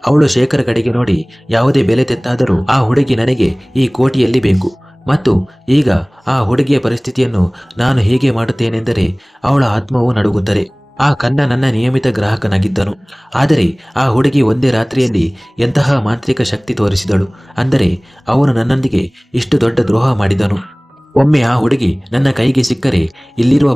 ಅವಳು ಶೇಖರ ಕಡೆಗೆ ನೋಡಿ, ಯಾವುದೇ ಬೆಲೆ ತೆತ್ತಾದರೂ ಆ ಹುಡುಗಿ ನನಗೆ ಈ ಕೋಟಿಯಲ್ಲಿ ಬೇಕು. ಮತ್ತು ಈಗ ಆ ಹುಡುಗಿಯ ಪರಿಸ್ಥಿತಿಯನ್ನು ನಾನು ಹೇಗೆ ಮಾಡುತ್ತೇನೆಂದರೆ ಅವಳ ಆತ್ಮವು ನಡುಗುತ್ತದೆ. ಆ ಕನ್ನ ನನ್ನ ನಿಯಮಿತ ಗ್ರಾಹಕನಾಗಿದ್ದನು. ಆದರೆ ಆ ಹುಡುಗಿ ಒಂದೇ ರಾತ್ರಿಯಲ್ಲಿ ಎಂತಹ ಮಾಂತ್ರಿಕ ಶಕ್ತಿ ತೋರಿಸಿದಳು. ಅಂದರೆ ಅವನು ನನ್ನೊಂದಿಗೆ ಇಷ್ಟು ದೊಡ್ಡ ದ್ರೋಹ ಮಾಡಿದನು. ಒಮ್ಮೆ ಆ ಹುಡುಗಿ ನನ್ನ ಕೈಗೆ ಸಿಕ್ಕರೆ ಇಲ್ಲಿರುವ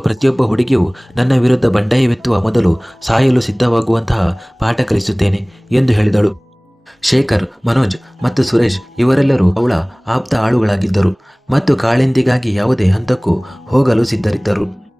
ಪ್ರತಿಯೊಬ್ಬ ಹುಡುಗಿಯೂ ನನ್ನ ವಿರುದ್ಧ ಬಂಡಾಯವೆತ್ತುವ ಮೊದಲು ಸಾಯಲು ಸಿದ್ಧವಾಗುವಂತಹ ಪಾಠ ಕಲಿಸುತ್ತೇನೆ ಎಂದು ಹೇಳಿದಳು. ಶೇಖರ್, ಮನೋಜ್ ಮತ್ತು ಸುರೇಶ್ ಇವರೆಲ್ಲರೂ ಅವಳ ಆಪ್ತ ಆಳುಗಳಾಗಿದ್ದರು ಮತ್ತು ಕಾಳೆಂದಿಗಾಗಿ ಯಾವುದೇ ಹಂತಕ್ಕೂ ಹೋಗಲು ಸಿದ್ಧರಿದ್ದರು.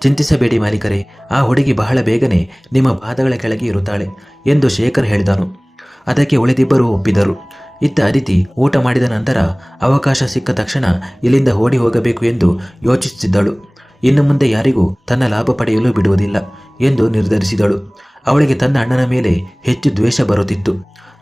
ಚಿಂತಿಸಬೇಡಿ ಮಾಲೀಕರೇ, ಆ ಹುಡುಗಿ ಬಹಳ ಬೇಗನೆ ನಿಮ್ಮ ಪಾದಗಳ ಕೆಳಗೆ ಇರುತ್ತಾಳೆ ಎಂದು ಶೇಖರ್ ಹೇಳಿದನು. ಅದಕ್ಕೆ ಉಳಿದಿಬ್ಬರು ಒಪ್ಪಿದರು. ಇತ್ತ ಅದಿತಿ ಊಟ ಮಾಡಿದ ನಂತರ ಅವಕಾಶ ಸಿಕ್ಕ ತಕ್ಷಣ ಇಲ್ಲಿಂದ ಓಡಿ ಹೋಗಬೇಕು ಎಂದು ಯೋಚಿಸುತ್ತಿದ್ದಳು. ಇನ್ನು ಮುಂದೆ ಯಾರಿಗೂ ತನ್ನ ಲಾಭ ಪಡೆಯಲು ಬಿಡುವುದಿಲ್ಲ ಎಂದು ನಿರ್ಧರಿಸಿದಳು. ಅವಳಿಗೆ ತನ್ನ ಅಣ್ಣನ ಮೇಲೆ ಹೆಚ್ಚು ದ್ವೇಷ ಬರುತ್ತಿತ್ತು.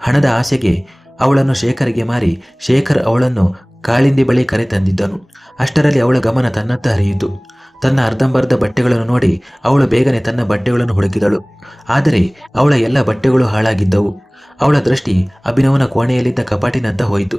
ಹಣದ ಆಸೆಗೆ ಅವಳನ್ನು ಶೇಖರ್ಗೆ ಮಾರಿ ಶೇಖರ್ ಅವಳನ್ನು ಕಾಳಿಂದಿ ಬಳಿ ಕರೆ ತಂದಿದ್ದನು. ಅಷ್ಟರಲ್ಲಿ ಅವಳ ಗಮನ ತನ್ನತ್ತ ಹರಿಯಿತು. ತನ್ನ ಅರ್ಧಂಬರ್ಧ ಬಟ್ಟೆಗಳನ್ನು ನೋಡಿ ಅವಳು ಬೇಗನೆ ತನ್ನ ಬಟ್ಟೆಗಳನ್ನು ಹುಡುಕಿದಳು. ಆದರೆ ಅವಳ ಎಲ್ಲ ಬಟ್ಟೆಗಳು ಹಾಳಾಗಿದ್ದವು. ಅವಳ ದೃಷ್ಟಿ ಅಭಿನವನ ಕೋಣೆಯಲ್ಲಿದ್ದ ಕಪಾಟಿನತ್ತ ಹೋಯಿತು.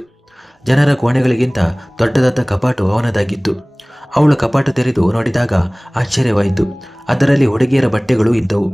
ಜನರ ಕೋಣೆಗಳಿಗಿಂತ ದೊಡ್ಡದಾದ ಕಪಾಟು ಅವನದಾಗಿತ್ತು. ಅವಳು ಕಪಾಟು ತೆರೆದು ನೋಡಿದಾಗ ಆಶ್ಚರ್ಯವಾಯಿತು. ಅದರಲ್ಲಿ ಹುಡುಗಿಯರ ಬಟ್ಟೆಗಳು ಇದ್ದವು.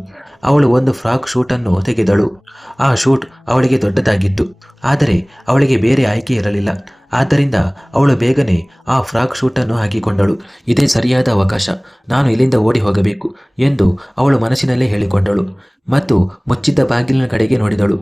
ಅವಳು ಒಂದು ಫ್ರಾಕ್ ಶೂಟನ್ನು ತೆಗೆದಳು. ಆ ಶೂಟ್ ಅವಳಿಗೆ ದೊಡ್ಡದಾಗಿತ್ತು. ಆದರೆ ಅವಳಿಗೆ ಬೇರೆ ಆಯ್ಕೆ ಇರಲಿಲ್ಲ. ಆದ್ದರಿಂದ ಅವಳು ಬೇಗನೆ ಆ ಫ್ರಾಕ್ ಶೂಟನ್ನು ಹಾಕಿಕೊಂಡಳು. ಇದೇ ಸರಿಯಾದ ಅವಕಾಶ. ನಾನು ಇಲ್ಲಿಂದ ಓಡಿ ಹೋಗಬೇಕು ಎಂದು ಅವಳು ಮನಸ್ಸಿನಲ್ಲೇ ಹೇಳಿಕೊಂಡಳು. ಮತ್ತು ಮುಚ್ಚಿದ್ದ ಬಾಗಿಲಿನ ಕಡೆಗೆ ನೋಡಿದಳು.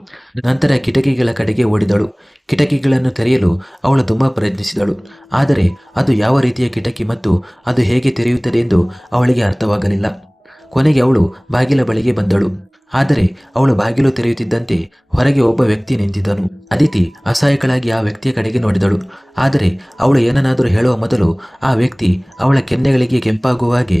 ನಂತರ ಕಿಟಕಿಗಳ ಕಡೆಗೆ ಓಡಿದಳು. ಕಿಟಕಿಗಳನ್ನು ತೆರೆಯಲು ಅವಳು ತುಂಬ ಪ್ರಯತ್ನಿಸಿದಳು. ಆದರೆ ಅದು ಯಾವ ರೀತಿಯ ಕಿಟಕಿ ಮತ್ತು ಅದು ಹೇಗೆ ತೆರೆಯುತ್ತದೆ ಎಂದು ಅವಳಿಗೆ ಅರ್ಥವಾಗಲಿಲ್ಲ. ಕೊನೆಗೆ ಅವಳು ಬಾಗಿಲ ಬಳಿಗೆ ಬಂದಳು. ಆದರೆ ಅವಳು ಬಾಗಿಲು ತೆರೆಯುತ್ತಿದ್ದಂತೆ ಹೊರಗೆ ಒಬ್ಬ ವ್ಯಕ್ತಿ ನಿಂತಿದ್ದನು. ಅದಿತಿ ಅಸಹಾಯಕಳಾಗಿ ಆ ವ್ಯಕ್ತಿಯ ಕಡೆಗೆ ನೋಡಿದಳು. ಆದರೆ ಅವಳು ಏನನ್ನಾದರೂ ಹೇಳುವ ಮೊದಲು ಆ ವ್ಯಕ್ತಿ ಅವಳ ಕೆನ್ನೆಗಳಿಗೆ ಕೆಂಪಾಗುವ ಹಾಗೆ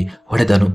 ಹೊಡೆದನು.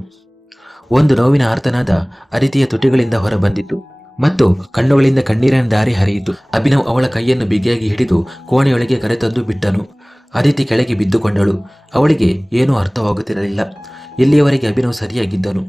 ಒಂದು ನೋವಿನ ಆರ್ತನಾದ ಅದಿತಿಯ ತುಟಿಗಳಿಂದ ಹೊರಬಂದಿತು ಮತ್ತು ಕಣ್ಣುಗಳಿಂದ ಕಣ್ಣೀರಿನ ದಾರಿ ಹರಿಯಿತು. ಅಭಿನವ್ ಅವಳ ಕೈಯನ್ನು ಬಿಗಿಯಾಗಿ ಹಿಡಿದು ಕೋಣೆಯೊಳಗೆ ಕರೆತಂದು ಬಿಟ್ಟನು. ಅದಿತಿ ಕೆಳಗೆ ಬಿದ್ದುಕೊಂಡಳು. ಅವಳಿಗೆ ಏನೂ ಅರ್ಥವಾಗುತ್ತಿರಲಿಲ್ಲ. ಇಲ್ಲಿಯವರೆಗೆ ಅಭಿನವ್ ಸರಿಯಾಗಿದ್ದನು?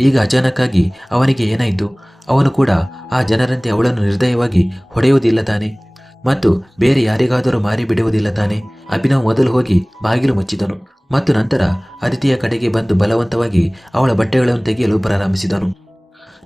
ಈಗ ಅಚಾನಕ್ಕಾಗಿ ಅವನಿಗೆ ಏನಾಯಿತು? ಅವನು ಕೂಡ ಆ ಜನರಂತೆ ಅವಳನ್ನು ನಿರ್ದಯವಾಗಿ ಹೊಡೆಯುವುದಿಲ್ಲ ತಾನೆ. ಮತ್ತು ಬೇರೆ ಯಾರಿಗಾದರೂ ಮಾರಿ ಬಿಡುವುದಿಲ್ಲ ತಾನೆ. ಅಭಿನವ್ ಮೊದಲು ಹೋಗಿ ಬಾಗಿಲು ಮುಚ್ಚಿದನು. ಮತ್ತು ನಂತರ ಅದಿತಿಯ ಕಡೆಗೆ ಬಂದು ಬಲವಂತವಾಗಿ ಅವಳ ಬಟ್ಟೆಗಳನ್ನು ತೆಗೆಯಲು ಪ್ರಾರಂಭಿಸಿದನು.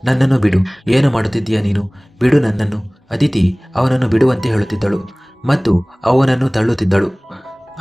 ನನ್ನನ್ನು ಬಿಡು, ಏನು ಮಾಡುತ್ತಿದ್ದೀಯ ನೀನು? ಬಿಡು ನನ್ನನ್ನು. ಅದಿತಿ ಅವನನ್ನು ಬಿಡುವಂತೆ ಹೇಳುತ್ತಿದ್ದಳು. ಮತ್ತು ಅವನನ್ನು ತಳ್ಳುತ್ತಿದ್ದಳು.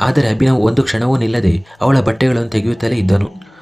ಆದರೆ ಅಭಿನವ್ ಒಂದು ಕ್ಷಣವೂ ನಿಲ್ಲದೆ ಅವಳ ಬಟ್ಟೆಗಳನ್ನು ತೆಗೆಯುತ್ತಲೇ ಇದ್ದನು.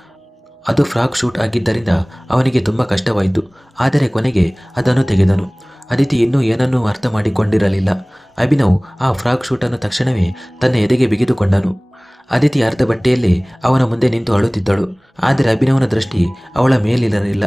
ಅದು ಫ್ರಾಕ್ ಶೂಟ್ ಆಗಿದ್ದರಿಂದ ಅವನಿಗೆ ತುಂಬ ಕಷ್ಟವಾಯಿತು. ಆದರೆ ಕೊನೆಗೆ ಅದನ್ನು ತೆಗೆದನು. ಅದಿತಿ ಇನ್ನೂ ಏನನ್ನೂ ಅರ್ಥ ಮಾಡಿಕೊಂಡಿರಲಿಲ್ಲ ಅಭಿನವ್ ಆ ಫ್ರಾಕ್ ಶೂಟನ್ನು ತಕ್ಷಣವೇ ತನ್ನ ಎದೆಗೆ ಬಿಗಿದುಕೊಂಡನು. ಅದಿತಿ ಅರ್ಧ ಬಟ್ಟೆಯಲ್ಲಿ ಅವನ ಮುಂದೆ ನಿಂತು ಅಳುತ್ತಿದ್ದಳು. ಆದರೆ ಅಭಿನವನ ದೃಷ್ಟಿ ಅವಳ ಮೇಲಿರಲಿಲ್ಲ.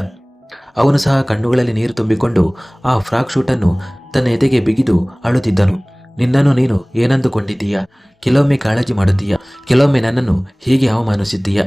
ಅವನು ಸಹ ಕಣ್ಣುಗಳಲ್ಲಿ ನೀರು ತುಂಬಿಕೊಂಡು ಆ ಫ್ರಾಕ್ ಶೂಟನ್ನು ತನ್ನ ಎದೆಗೆ ಬಿಗಿದು ಅಳುತ್ತಿದ್ದನು. ನಿನ್ನನ್ನು ನೀನು ಏನಂದುಕೊಂಡಿದ್ದೀಯಾ? ಕೆಲವೊಮ್ಮೆ ಕಾಳಜಿ ಮಾಡುತ್ತೀಯಾ? ಕೆಲವೊಮ್ಮೆ ನನ್ನನ್ನು ಹೀಗೆ ಅವಮಾನಿಸಿದ್ದೀಯಾ?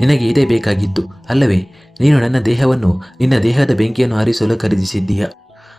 ನಿನಗೆ ಇದೇ ಬೇಕಾಗಿತ್ತು, ಅಲ್ಲವೇ? ನೀನು ನನ್ನ ದೇಹವನ್ನು, ನಿನ್ನ ದೇಹದ ಬೆಂಕಿಯನ್ನು ಆರಿಸಲು ಖರೀದಿಸಿದ್ದೀಯಾ?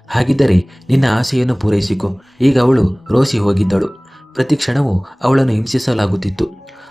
ಹಾಗಿದ್ದರೆ ನಿನ್ನ ಆಸೆಯನ್ನು ಪೂರೈಸಿಕೊ. ಈಗ ಅವಳು ರೋಸಿ ಹೋಗಿದ್ದಳು. ಪ್ರತಿ ಕ್ಷಣವೂ ಅವಳನ್ನು ಹಿಂಸಿಸಲಾಗುತ್ತಿತ್ತು,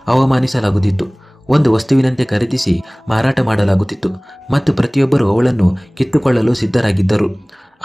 ಅವಮಾನಿಸಲಾಗುತ್ತಿತ್ತು. ಒಂದು ವಸ್ತುವಿನಂತೆ ಖರೀದಿಸಿ ಮಾರಾಟ ಮಾಡಲಾಗುತ್ತಿತ್ತು ಮತ್ತು ಪ್ರತಿಯೊಬ್ಬರೂ ಅವಳನ್ನು ಕಿತ್ತುಕೊಳ್ಳಲು ಸಿದ್ಧರಾಗಿದ್ದರು.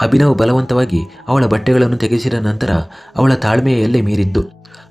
ಅಭಿನವ್ ಬಲವಂತವಾಗಿ ಅವಳ ಬಟ್ಟೆಗಳನ್ನು ತೆಗೆಸಿದ ನಂತರ ಅವಳ ತಾಳ್ಮೆಯ ಎಲ್ಲೆ ಮೀರಿತ್ತು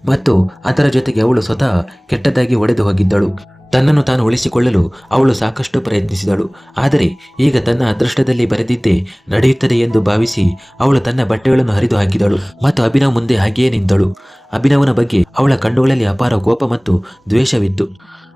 ಮತ್ತು ಅದರ ಜೊತೆಗೆ ಅವಳು ಸ್ವತಃ ಕೆಟ್ಟದಾಗಿ ಒಡೆದು ಹೋಗಿದ್ದಳು. ತನ್ನನ್ನು ತಾನು ಉಳಿಸಿಕೊಳ್ಳಲು ಅವಳು ಸಾಕಷ್ಟು ಪ್ರಯತ್ನಿಸಿದಳು. ಆದರೆ ಈಗ ತನ್ನ ಅದೃಷ್ಟದಲ್ಲಿ ಬರೆದಿದ್ದೇ ನಡೆಯುತ್ತದೆ ಎಂದು ಭಾವಿಸಿ ಅವಳು ತನ್ನ ಬಟ್ಟೆಗಳನ್ನು ಹರಿದು ಹಾಕಿದಳು ಮತ್ತು ಅಭಿನವ್ ಮುಂದೆ ಹಾಗೆಯೇ ನಿಂತಳು. ಅಭಿನವನ ಬಗ್ಗೆ ಅವಳ ಕಣ್ಣುಗಳಲ್ಲಿ ಅಪಾರ ಕೋಪ ಮತ್ತು ದ್ವೇಷವಿತ್ತು.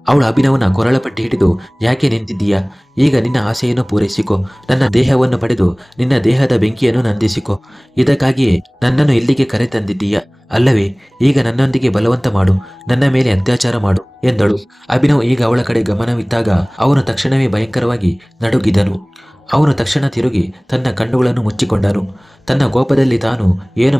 ಅವಳು ಅಭಿನವನ ಕೊರಳಪಟ್ಟಿ ಹಿಡಿದು, ಯಾಕೆ ನಿಂತಿದ್ದೀಯಾ? ಈಗ ನಿನ್ನ ಆಸೆಯನ್ನು ಪೂರೈಸಿಕೊ. ನನ್ನ ದೇಹವನ್ನು ಪಡೆದು, ನಿನ್ನ ದೇಹದ ಬೆಂಕಿಯನ್ನು ನಂದಿಸಿಕೊ. ಇದಕ್ಕಾಗಿಯೇ ನನ್ನನ್ನು ಇಲ್ಲಿಗೆ ಕರೆ ತಂದಿದ್ದೀಯ? ಅಲ್ಲವೇ, ಈಗ ನನ್ನೊಂದಿಗೆ ಬಲವಂತ ಮಾಡು. ನನ್ನ ಮೇಲೆ ಅತ್ಯಾಚಾರ ಮಾಡು, ಎಂದಳು. ಅಭಿನವ್ ಈಗ ಅವಳ ಕಡೆ ಗಮನವಿದ್ದಾಗ ಅವನು ತಕ್ಷಣವೇ ಭಯಂಕರವಾಗಿ ನಡುಗಿದನು. ಅವನು ತಕ್ಷಣ ತಿರುಗಿ ತನ್ನ ಕಣ್ಣುಗಳನ್ನು ಮುಚ್ಚಿಕೊಂಡನು. ತನ್ನ ಕೋಪದಲ್ಲಿ ತಾನು ಏನು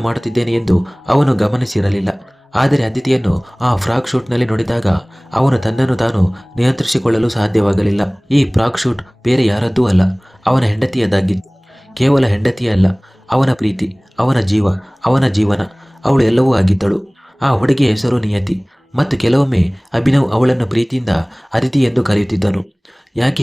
ಮಾಡುತ್ತಿದ್ದೇನೆ ಎಂದು ಅವನು ಗಮನಿಸಿರಲಿಲ್ಲ. ಆದರೆ ಅದಿತಿಯನ್ನು ಆ ಫ್ರಾಕ್ ಶೂಟ್ನಲ್ಲಿ ನೋಡಿದಾಗ ಅವನು ತನ್ನನ್ನು ತಾನು ನಿಯಂತ್ರಿಸಿಕೊಳ್ಳಲು ಸಾಧ್ಯವಾಗಲಿಲ್ಲ. ಈ ಫ್ರಾಕ್ ಶೂಟ್ ಬೇರೆ ಯಾರದ್ದೂ ಅಲ್ಲ. ಅವನ ಹೆಂಡತಿಯದಾಗಿತ್ತು ಕೇವಲ ಹೆಂಡತಿಯೇ ಅಲ್ಲ. ಅವನ ಪ್ರೀತಿ, ಅವನ ಜೀವ, ಅವನ ಜೀವನ, ಅವಳು ಎಲ್ಲವೂ ಆಗಿದ್ದಳು. ಆ ಹುಡುಗಿಯ ಹೆಸರು ನಿಯತಿ. ಮತ್ತು ಕೆಲವೊಮ್ಮೆ ಅಭಿನವ್ ಅವಳನ್ನು ಪ್ರೀತಿಯಿಂದ ಅದಿತಿ ಎಂದು ಕರೆಯುತ್ತಿದ್ದನು. ಯಾಕೆ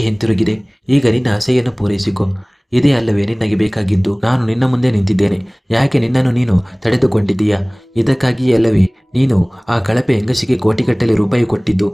ಹಿಂತಿರುಗಿದೆ? ಈಗ ನಿನ್ನ ಆಸೆಯನ್ನು ಪೂರೈಸಿಕೊ. ಇದೇ ಅಲ್ಲವೇ ನಿನಗೆ ಬೇಕಾಗಿದ್ದು ನಾನು ನಿನ್ನ ಮುಂದೆ ನಿಂತಿದ್ದೇನೆ. ಯಾಕೆ ನಿನ್ನನ್ನು ನೀನು ತಡೆದುಕೊಂಡಿದ್ದೀಯಾ? ಇದಕ್ಕಾಗಿಯೇ ಅಲ್ಲವೇ ನೀನು ಆ ಕಳಪೆ ಹೆಂಗಸಿಗೆ ಕೋಟಿಗಟ್ಟಲೆ ರೂಪಾಯಿ ಕೊಟ್ಟಿದ್ದು?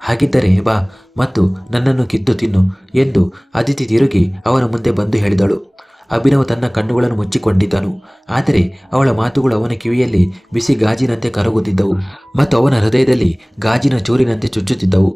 ಹಾಗಿದ್ದರೆ ಬಾ ಮತ್ತು ನನ್ನನ್ನು ಕಿತ್ತು ತಿನ್ನು ಎಂದು ಅದಿತಿ ತಿರುಗಿ ಅವನ ಮುಂದೆ ಬಂದು ಹೇಳಿದಳು. ಅಭಿನವ್ ತನ್ನ ಕಣ್ಣುಗಳನ್ನು ಮುಚ್ಚಿಕೊಂಡಿದ್ದನು. ಆದರೆ ಅವಳ ಮಾತುಗಳು ಅವನ ಕಿವಿಯಲ್ಲಿ ಬಿಸಿ ಗಾಜಿನಂತೆ ಕರಗುತ್ತಿದ್ದವು ಮತ್ತು ಅವನ ಹೃದಯದಲ್ಲಿ ಗಾಜಿನ ಚೂರಿನಂತೆ ಚುಚ್ಚುತ್ತಿದ್ದವು.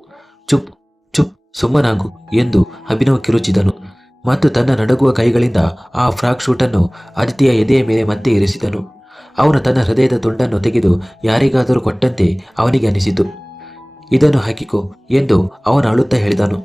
ಚುಪ್ ಚುಪ್, ಸುಮ್ಮನಾಗು ಎಂದು ಅಭಿನವ್ ಕಿರುಚಿದನು. ಮತ್ತು ತನ್ನ ನಡುಗುವ ಕೈಗಳಿಂದ ಆ ಫ್ರಾಕ್ ಶೂಟನ್ನು ಅದಿತಿಯ ಎದೆಯ ಮೇಲೆ ಮತ್ತೆ ಇರಿಸಿದನು. ಅವನು ತನ್ನ ಹೃದಯದ ತುಂಡನ್ನು ತೆಗೆದು ಯಾರಿಗಾದರೂ ಕೊಟ್ಟಂತೆ ಅವನಿಗೆ ಅನಿಸಿತು. ಇದನ್ನು ಹಾಕಿಕೊ ಎಂದು ಅವನು ಅಳುತ್ತಾ ಹೇಳಿದನು.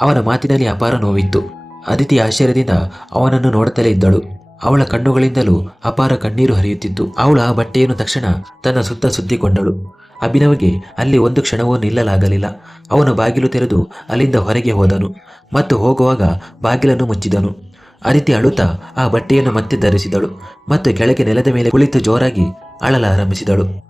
ಅವನ ಮಾತಿನಲ್ಲಿ ಅಪಾರ ನೋವಿತ್ತು. ಅದಿತಿ ಆಶ್ಚರ್ಯದಿಂದ ಅವನನ್ನು ನೋಡುತ್ತಲೇ ಇದ್ದಳು. ಅವಳ ಕಣ್ಣುಗಳಿಂದಲೂ ಅಪಾರ ಕಣ್ಣೀರು ಹರಿಯುತ್ತಿತ್ತು. ಅವಳ ಆ ಬಟ್ಟೆಯನ್ನು ತಕ್ಷಣ ತನ್ನ ಸುತ್ತ ಸುತ್ತಿಕೊಂಡಳು. ಅಭಿನವ್ಗೆ ಅಲ್ಲಿ ಒಂದು ಕ್ಷಣವೂ ನಿಲ್ಲಲಾಗಲಿಲ್ಲ. ಅವನು ಬಾಗಿಲು ತೆರೆದು ಅಲ್ಲಿಂದ ಹೊರಗೆ ಹೋದನು ಮತ್ತು ಹೋಗುವಾಗ ಬಾಗಿಲನ್ನು ಮುಚ್ಚಿದನು. ಅದಿತಿ ಅಳುತ್ತಾ ಆ ಬಟ್ಟೆಯನ್ನು ಮತ್ತೆ ಧರಿಸಿದಳು ಮತ್ತು ಕೆಳಗೆ ನೆಲದ ಮೇಲೆ ಕುಳಿತು ಜೋರಾಗಿ ಅಳಲಾರಂಭಿಸಿದಳು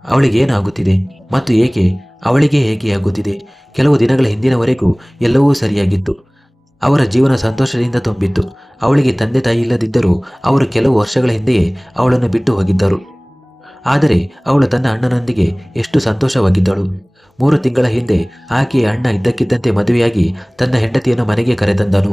ಅವಳಿಗೆ ಏನಾಗುತ್ತಿದೆ ಮತ್ತು ಏಕೆ? ಅವಳಿಗೆ ಹೇಗೆ ಆಗುತ್ತಿದೆ? ಕೆಲವು ದಿನಗಳ ಹಿಂದಿನವರೆಗೂ ಎಲ್ಲವೂ ಸರಿಯಾಗಿತ್ತು. ಅವರ ಜೀವನ ಸಂತೋಷದಿಂದ ತುಂಬಿತ್ತು. ಅವಳಿಗೆ ತಂದೆ ತಾಯಿ ಇಲ್ಲದಿದ್ದರೂ ಅವರು ಕೆಲವು ವರ್ಷಗಳ ಹಿಂದೆಯೇ ಅವಳನ್ನು ಬಿಟ್ಟು ಹೋಗಿದ್ದರು. ಆದರೆ ಅವಳು ತನ್ನ ಅಣ್ಣನೊಂದಿಗೆ ಎಷ್ಟು ಸಂತೋಷವಾಗಿದ್ದಳು. ಮೂರು ತಿಂಗಳ ಹಿಂದೆ ಆಕೆಯ ಅಣ್ಣ ಇದ್ದಕ್ಕಿದ್ದಂತೆ ಮದುವೆಯಾಗಿ ತನ್ನ ಹೆಂಡತಿಯನ್ನು ಮನೆಗೆ ಕರೆತಂದನು.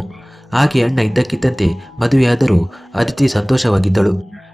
ಆಕೆಯ ಅಣ್ಣ ಇದ್ದಕ್ಕಿದ್ದಂತೆ ಮದುವೆಯಾದರೂ ಅದಿತಿ ಸಂತೋಷವಾಗಿದ್ದಳು.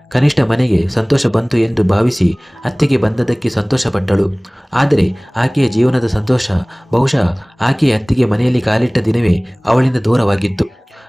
ಕನಿಷ್ಠ ಮನೆಗೆ ಸಂತೋಷ ಬಂತು ಎಂದು ಭಾವಿಸಿ ಅತ್ತೆಗೆ ಬಂದದಕ್ಕೆ ಸಂತೋಷಪಟ್ಟಳು. ಆದರೆ ಆಕೆಯ ಜೀವನದ ಸಂತೋಷ ಬಹುಶಃ ಆಕೆಯ ಅತ್ತಿಗೆ ಮನೆಯಲ್ಲಿ ಕಾಲಿಟ್ಟ ದಿನವೇ ಅವಳಿಂದ ದೂರವಾಗಿತ್ತು.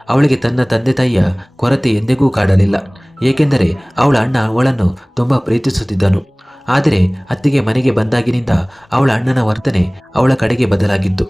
ಅವಳಿಗೆ ತನ್ನ ತಂದೆ ತಾಯಿಯ ಕೊರತೆ ಎಂದಿಗೂ ಕಾಡಲಿಲ್ಲ. ಏಕೆಂದರೆ ಅವಳ ಅಣ್ಣ ಅವಳನ್ನು ತುಂಬ ಪ್ರೀತಿಸುತ್ತಿದ್ದನು. ಆದರೆ ಅತ್ತಿಗೆ ಮನೆಗೆ ಬಂದಾಗಿನಿಂದ ಅವಳ ಅಣ್ಣನ ವರ್ತನೆ ಅವಳ ಕಡೆಗೆ ಬದಲಾಗಿತ್ತು.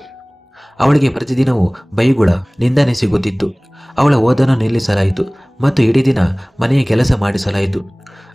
ಅವಳಿಗೆ ಪ್ರತಿದಿನವೂ ಬೈಗುಳ, ನಿಂದನೆ ಸಿಗುತ್ತಿತ್ತು. ಅವಳ ಓದನ್ನು ನಿಲ್ಲಿಸಲಾಯಿತು ಮತ್ತು ಇಡೀ ದಿನ ಮನೆಯ ಕೆಲಸ ಮಾಡಿಸಲಾಯಿತು.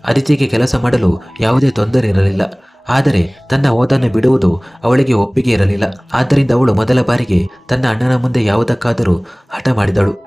ಅದಿತಿಗೆ ಕೆಲಸ ಮಾಡಲು ಯಾವುದೇ ತೊಂದರೆ ಇರಲಿಲ್ಲ. ಆದರೆ ತನ್ನ ಓದನ್ನು ಬಿಡುವುದು ಅವಳಿಗೆ ಒಪ್ಪಿಗೆ ಇರಲಿಲ್ಲ. ಆದ್ದರಿಂದ ಅವಳು ಮೊದಲ ಬಾರಿಗೆ ತನ್ನ ಅಣ್ಣನ ಮುಂದೆ ಯಾವುದಕ್ಕಾದರೂ ಹಠ ಮಾಡಿದಳು.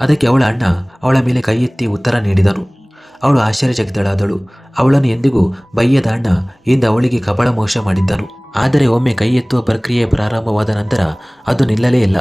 ಅದಕ್ಕೆ ಅವಳ ಅಣ್ಣ ಅವಳ ಮೇಲೆ ಕೈ ಎತ್ತಿ ಉತ್ತರ ನೀಡಿದನು. ಅವಳು ಆಶ್ಚರ್ಯಚಕಿತಳಾದಳು. ಅವಳನ್ನು ಎಂದಿಗೂ ಬೈಯದ ಅಣ್ಣ ಇಂದ ಅವಳಿಗೆ ಕಪಳ ಮೋಸ ಮಾಡಿದ್ದನು. ಆದರೆ ಒಮ್ಮೆ ಕೈ ಎತ್ತುವ ಪ್ರಕ್ರಿಯೆ ಪ್ರಾರಂಭವಾದ ನಂತರ ಅದು ನಿಲ್ಲಲೇ ಇಲ್ಲ.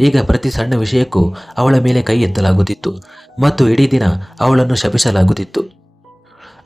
ಈಗ ಪ್ರತಿ ಸಣ್ಣ ವಿಷಯಕ್ಕೂ ಅವಳ ಮೇಲೆ ಕೈ ಎತ್ತಲಾಗುತ್ತಿತ್ತು ಮತ್ತು ಇಡೀ ದಿನ ಅವಳನ್ನು ಶಪಿಸಲಾಗುತ್ತಿತ್ತು.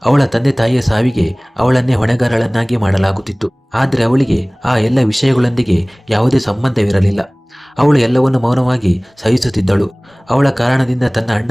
ಅವಳ ತಂದೆ ತಾಯಿಯ ಸಾವಿಗೆ ಅವಳನ್ನೇ ಹೊಣೆಗಾರಳನ್ನಾಗಿ ಮಾಡಲಾಗುತ್ತಿತ್ತು. ಆದರೆ ಅವಳಿಗೆ ಆ ಎಲ್ಲ ವಿಷಯಗಳೊಂದಿಗೆ ಯಾವುದೇ ಸಂಬಂಧವಿರಲಿಲ್ಲ. ಅವಳು ಎಲ್ಲವನ್ನು ಮೌನವಾಗಿ ಸಹಿಸುತ್ತಿದ್ದಳು. ಅವಳ ಕಾರಣದಿಂದ ತನ್ನ ಅಣ್ಣ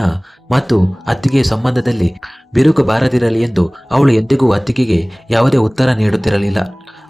ಮತ್ತು ಅತ್ತಿಗೆಯ ಸಂಬಂಧದಲ್ಲಿ ಬಿರುಕು ಬಾರದಿರಲಿ ಎಂದು ಅವಳು ಎಂದಿಗೂ ಅತ್ತಿಗೆಗೆ ಯಾವುದೇ ಉತ್ತರ ನೀಡುತ್ತಿರಲಿಲ್ಲ.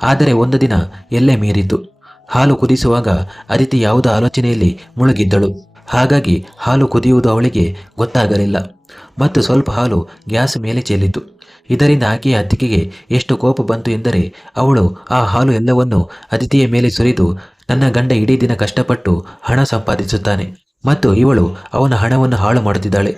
ಆದರೆ ಒಂದು ದಿನ ಎಲ್ಲೇ ಮೀರಿತು. ಹಾಲು ಕುದಿಸುವಾಗ ಅದಿತಿ ಯಾವುದೋ ಆಲೋಚನೆಯಲ್ಲಿ ಮುಳುಗಿದ್ದಳು. ಹಾಗಾಗಿ ಹಾಲು ಕುದಿಯುವುದು ಅವಳಿಗೆ ಗೊತ್ತಾಗಲಿಲ್ಲ. ಮತ್ತು ಸ್ವಲ್ಪ ಹಾಲು ಗ್ಯಾಸ್ ಮೇಲೆ ಚೆಲ್ಲಿತು. ಇದರಿಂದ ಆಕೆಯ ಅತ್ತಿಗೆಗೆ ಎಷ್ಟು ಕೋಪ ಬಂತು ಎಂದರೆ, ಅವಳು ಆ ಹಾಲು ಎಲ್ಲವನ್ನು ಅತಿಥಿಯ ಮೇಲೆ ಸುರಿದು ನನ್ನ ಗಂಡ ಇಡೀ ದಿನ ಕಷ್ಟಪಟ್ಟು ಹಣ ಸಂಪಾದಿಸುತ್ತಾನೆ ಮತ್ತು ಇವಳು ಅವನ ಹಣವನ್ನು ಹಾಳು ಮಾಡುತ್ತಿದ್ದಾಳೆ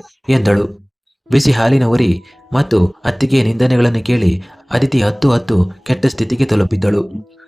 ಎಂದಳು. ಬಿಸಿ ಹಾಲಿನ ಉರಿ ಮತ್ತು ಅತ್ತಿಗೆಯ ನಿಂದನೆಗಳನ್ನು ಕೇಳಿ ಅದಿತಿ ಹತ್ತು ಹತ್ತು ಕೆಟ್ಟ ಸ್ಥಿತಿಗೆ ತಲುಪಿದ್ದಳು.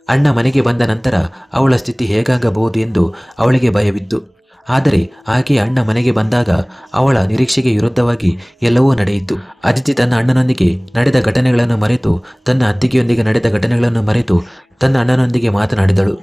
ಅಣ್ಣ ಮನೆಗೆ ಬಂದ ನಂತರ ಅವಳ ಸ್ಥಿತಿ ಹೇಗಾಗಬಹುದು ಎಂದು ಅವಳಿಗೆ ಭಯವಿತ್ತು. ಆದರೆ ಆಕೆಯ ಅಣ್ಣ ಮನೆಗೆ ಬಂದಾಗ ಅವಳ ನಿರೀಕ್ಷೆಗೆ ವಿರುದ್ಧವಾಗಿ ಎಲ್ಲವೂ ನಡೆಯಿತು. ಅದಿತಿ ತನ್ನ ಅಣ್ಣನೊಂದಿಗೆ ನಡೆದ ಘಟನೆಗಳನ್ನು ಮರೆತು, ತನ್ನ ಅತ್ತಿಗೆಯೊಂದಿಗೆ ನಡೆದ ಘಟನೆಗಳನ್ನು ಮರೆತು ತನ್ನ ಅಣ್ಣನೊಂದಿಗೆ ಮಾತನಾಡಿದಳು.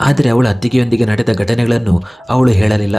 ಆದರೆ ಅವಳ ಅತ್ತಿಗೆಯೊಂದಿಗೆ ನಡೆದ ಘಟನೆಗಳನ್ನು ಅವಳು ಹೇಳಲಿಲ್ಲ.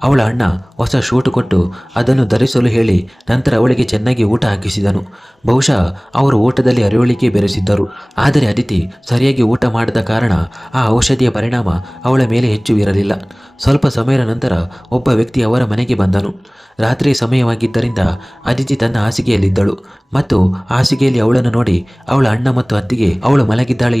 ಅವಳ ಅಣ್ಣ ಹೊಸ ಶೂಟ್ ಕೊಟ್ಟು ಅದನ್ನು ಧರಿಸಲು ಹೇಳಿ ನಂತರ ಅವಳಿಗೆ ಚೆನ್ನಾಗಿ ಊಟ ಹಾಕಿಸಿದನು. ಬಹುಶಃ ಅವರು ಊಟದಲ್ಲಿ ಅರಿವಳಿಕೆ ಬೆರೆಸಿದ್ದರು. ಆದರೆ ಅದಿತಿ ಸರಿಯಾಗಿ ಊಟ ಮಾಡದ ಕಾರಣ ಆ ಔಷಧಿಯ ಪರಿಣಾಮ ಅವಳ ಮೇಲೆ ಹೆಚ್ಚು ಇರಲಿಲ್ಲ ಸ್ವಲ್ಪ ಸಮಯದ ನಂತರ ಒಬ್ಬ ವ್ಯಕ್ತಿ ಅವರ ಮನೆಗೆ ಬಂದನು. ರಾತ್ರಿ ಸಮಯವಾಗಿದ್ದರಿಂದ ಅದಿತಿ ತನ್ನ ಹಾಸಿಗೆಯಲ್ಲಿದ್ದಳು ಮತ್ತು ಹಾಸಿಗೆಯಲ್ಲಿ ಅವಳನ್ನು ನೋಡಿ ಅವಳ ಅಣ್ಣ ಮತ್ತು ಅತ್ತಿಗೆ ಅವಳು ಮಲಗಿದ್ದಾಳೆ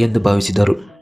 ಎಂದು ಭಾವಿಸಿದರು.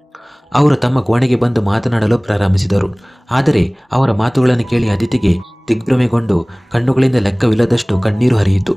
ಅವರು ತಮ್ಮ ಕೋಣೆಗೆ ಬಂದು ಮಾತನಾಡಲು ಪ್ರಾರಂಭಿಸಿದರು. ಆದರೆ ಅವರ ಮಾತುಗಳನ್ನು ಕೇಳಿ ಅದಿತಿಗೆ ದಿಗ್ಭ್ರಮೆಗೊಂಡು ಕಣ್ಣುಗಳಿಂದ ಲೆಕ್ಕವಿಲ್ಲದಷ್ಟು ಕಣ್ಣೀರು ಹರಿಯಿತು.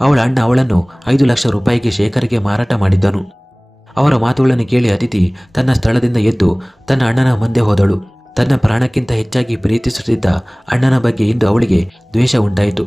ಅವಳ ಅಣ್ಣ ಅವಳನ್ನು ಐದು ಲಕ್ಷ ರೂಪಾಯಿಗೆ ಶೇಖರ್ಗೆ ಮಾರಾಟ ಮಾಡಿದ್ದನು. ಅವರ ಮಾತುಗಳನ್ನು ಕೇಳಿ ಅದಿತಿ ತನ್ನ ಸ್ಥಳದಿಂದ ಎದ್ದು ತನ್ನ ಅಣ್ಣನ ಮುಂದೆ ಹೋದಳು. ತನ್ನ ಪ್ರಾಣಕ್ಕಿಂತ ಹೆಚ್ಚಾಗಿ ಪ್ರೀತಿಸುತ್ತಿದ್ದ ಅಣ್ಣನ ಬಗ್ಗೆ ಇಂದು ಅವಳಿಗೆ ದ್ವೇಷ ಉಂಟಾಯಿತು.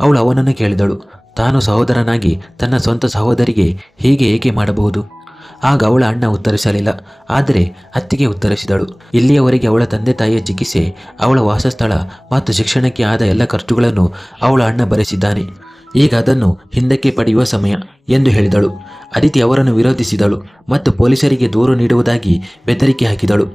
ಅವಳು ಅವನನ್ನು ಕೇಳಿದಳು. ತಾನು ಸಹೋದರನಾಗಿ ತನ್ನ ಸ್ವಂತ ಸಹೋದರಿಗೆ ಹೀಗೆ ಏಕೆ ಮಾಡಬಹುದು? ಆಗ ಅವಳ ಅಣ್ಣ ಉತ್ತರಿಸಲಿಲ್ಲ. ಆದರೆ ಅತ್ತಿಗೆ ಉತ್ತರಿಸಿದಳು. ಇಲ್ಲಿಯವರೆಗೆ ಅವಳ ತಂದೆ ತಾಯಿಯ ಚಿಕಿತ್ಸೆ, ಅವಳ ವಾಸಸ್ಥಳ, ಮತ್ತು ಶಿಕ್ಷಣಕ್ಕೆ ಆದ ಎಲ್ಲ ಖರ್ಚುಗಳನ್ನು ಅವಳ ಅಣ್ಣ ಭರಿಸಿದ್ದಾನೆ. ಈಗ ಅದನ್ನು ಹಿಂದಕ್ಕೆ ಪಡೆಯುವ ಸಮಯ ಎಂದು ಹೇಳಿದಳು. ಅದಿತಿ ಅವರನ್ನು ವಿರೋಧಿಸಿದಳು ಮತ್ತು ಪೊಲೀಸರಿಗೆ ದೂರು ನೀಡುವುದಾಗಿ ಬೆದರಿಕೆ ಹಾಕಿದಳು.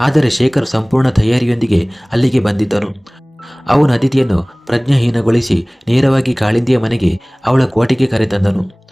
ಆದರೆ ಶೇಖರ್ ಸಂಪೂರ್ಣ ತಯಾರಿಯೊಂದಿಗೆ ಅಲ್ಲಿಗೆ ಬಂದಿದ್ದನು. ಅವನು ಅದಿತಿಯನ್ನು ಪ್ರಜ್ಞಾಹೀನಗೊಳಿಸಿ ನೇರವಾಗಿ ಕಾಳಿಂದಿಯ ಮನೆಗೆ ಅವಳ ಕೋಟೆಗೆ ಕರೆತಂದನು.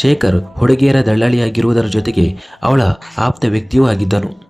ಶೇಖರ್ ಹುಡುಗಿಯರ ದಳ್ಳಾಳಿಯಾಗಿರುವುದರ ಜೊತೆಗೆ ಅವಳ ಆಪ್ತ ವ್ಯಕ್ತಿಯೂ ಆಗಿದ್ದನು.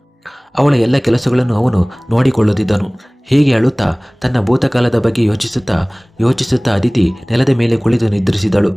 ಅವಳ ಎಲ್ಲ ಕೆಲಸಗಳನ್ನು ಅವನು ನೋಡಿಕೊಳ್ಳುತ್ತಿದ್ದನು ಹೀಗೆ ಅಳುತ್ತಾ ತನ್ನ ಭೂತಕಾಲದ ಬಗ್ಗೆ ಯೋಚಿಸುತ್ತಾ ಯೋಚಿಸುತ್ತಾ ಅದಿತಿ ನೆಲದ ಮೇಲೆ ಕುಳಿತು ನಿದ್ರಿಸಿದಳು.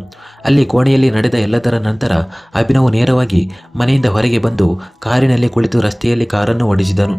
ಅಲ್ಲಿ ಕೋಣೆಯಲ್ಲಿ ನಡೆದ ಎಲ್ಲದರ ನಂತರ ಅಭಿನವ್ ನೇರವಾಗಿ ಮನೆಯಿಂದ ಹೊರಗೆ ಬಂದು ಕಾರಿನಲ್ಲಿ ಕುಳಿತು ರಸ್ತೆಯಲ್ಲಿ ಕಾರನ್ನು ಓಡಿಸಿದನು.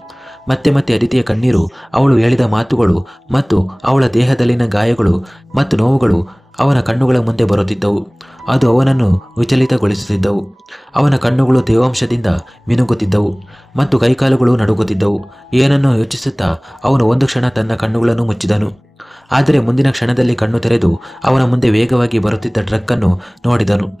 ಮತ್ತೆ ಮತ್ತೆ ಅದಿತಿಯ ಕಣ್ಣೀರು ಅವಳು ಹೇಳಿದ ಮಾತುಗಳು ಮತ್ತು ಅವಳ ದೇಹದಲ್ಲಿನ ಗಾಯಗಳು ಮತ್ತು ನೋವುಗಳು ಅವನ ಕಣ್ಣುಗಳ ಮುಂದೆ ಬರುತ್ತಿದ್ದವು. ಅದು ಅವನನ್ನು ವಿಚಲಿತಗೊಳಿಸುತ್ತಿದ್ದವು. ಅವನ ಕಣ್ಣುಗಳು ತೇವಾಂಶದಿಂದ ಮಿನುಗುತ್ತಿದ್ದವು ಮತ್ತು ಕೈಕಾಲುಗಳು ನಡುಗುತ್ತಿದ್ದವು. ಏನನ್ನೋ ಯೋಚಿಸುತ್ತಾ ಅವನು ಒಂದು ಕ್ಷಣ ತನ್ನ ಕಣ್ಣುಗಳನ್ನು ಮುಚ್ಚಿದನು. ಆದರೆ ಮುಂದಿನ ಕ್ಷಣದಲ್ಲಿ ಕಣ್ಣು ತೆರೆದು ಅವನ ಮುಂದೆ ವೇಗವಾಗಿ ಬರುತ್ತಿದ್ದ ಟ್ರಕ್ಕನ್ನು ನೋಡಿದನು.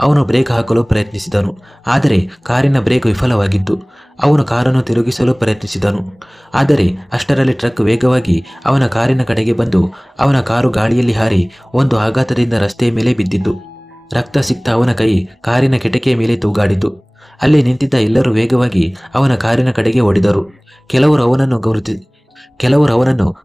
ಅವನು ಬ್ರೇಕ್ ಹಾಕಲು ಪ್ರಯತ್ನಿಸಿದನು. ಆದರೆ ಕಾರಿನ ಬ್ರೇಕ್ ವಿಫಲವಾಗಿತ್ತು. ಅವನು ಕಾರನ್ನು ತಿರುಗಿಸಲು ಪ್ರಯತ್ನಿಸಿದನು. ಆದರೆ ಅಷ್ಟರಲ್ಲಿ ಟ್ರಕ್ ವೇಗವಾಗಿ ಅವನ ಕಾರಿನ ಕಡೆಗೆ ಬಂದು ಅವನ ಕಾರು ಗಾಳಿಯಲ್ಲಿ ಹಾರಿ ಒಂದು ಆಘಾತದಿಂದ ರಸ್ತೆಯ ಮೇಲೆ ಬಿದ್ದಿತು ರಕ್ತ ಸಿಕ್ತ ಅವನ ಕೈ ಕಾರಿನ ಕಿಟಕಿಯ ಮೇಲೆ ತೂಗಾಡಿತು. ಅಲ್ಲಿ ನಿಂತಿದ್ದ ಎಲ್ಲರೂ ವೇಗವಾಗಿ ಅವನ ಕಾರಿನ ಕಡೆಗೆ ಓಡಿದರು. ಕೆಲವರು ಅವನನ್ನು ಗುರುತಿ ಕೆಲವರು ಅವನನ್ನು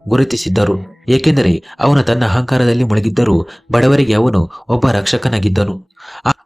ಗುರುತಿಸಿದ್ದರು. ಏಕೆಂದರೆ ಅವನು ತನ್ನ ಅಹಂಕಾರದಲ್ಲಿ ಮುಳುಗಿದ್ದರೂ ಬಡವರಿಗೆ ಅವನು ಒಬ್ಬ ರಕ್ಷಕನಾಗಿದ್ದನು.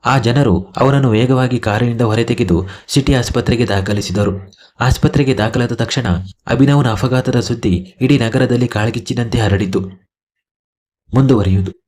ಆ- ಜನರು ಅವನನ್ನು ವೇಗವಾಗಿ ಕಾರಿನಿಂದ ಹೊರತೆಗೆದು ಸಿಟಿ ಆಸ್ಪತ್ರೆಗೆ ದಾಖಲಿಸಿದರು. ಆಸ್ಪತ್ರೆಗೆ ದಾಖಲಾದ ತಕ್ಷಣ ಅಭಿನವನ ಅಪಘಾತದ ಸುದ್ದಿ ಇಡೀ ನಗರದಲ್ಲಿ ಕಾಳ್ಗಿಚ್ಚಿನಂತೆ ಹರಡಿತು. ಮುಂದುವರಿಯುವುದು.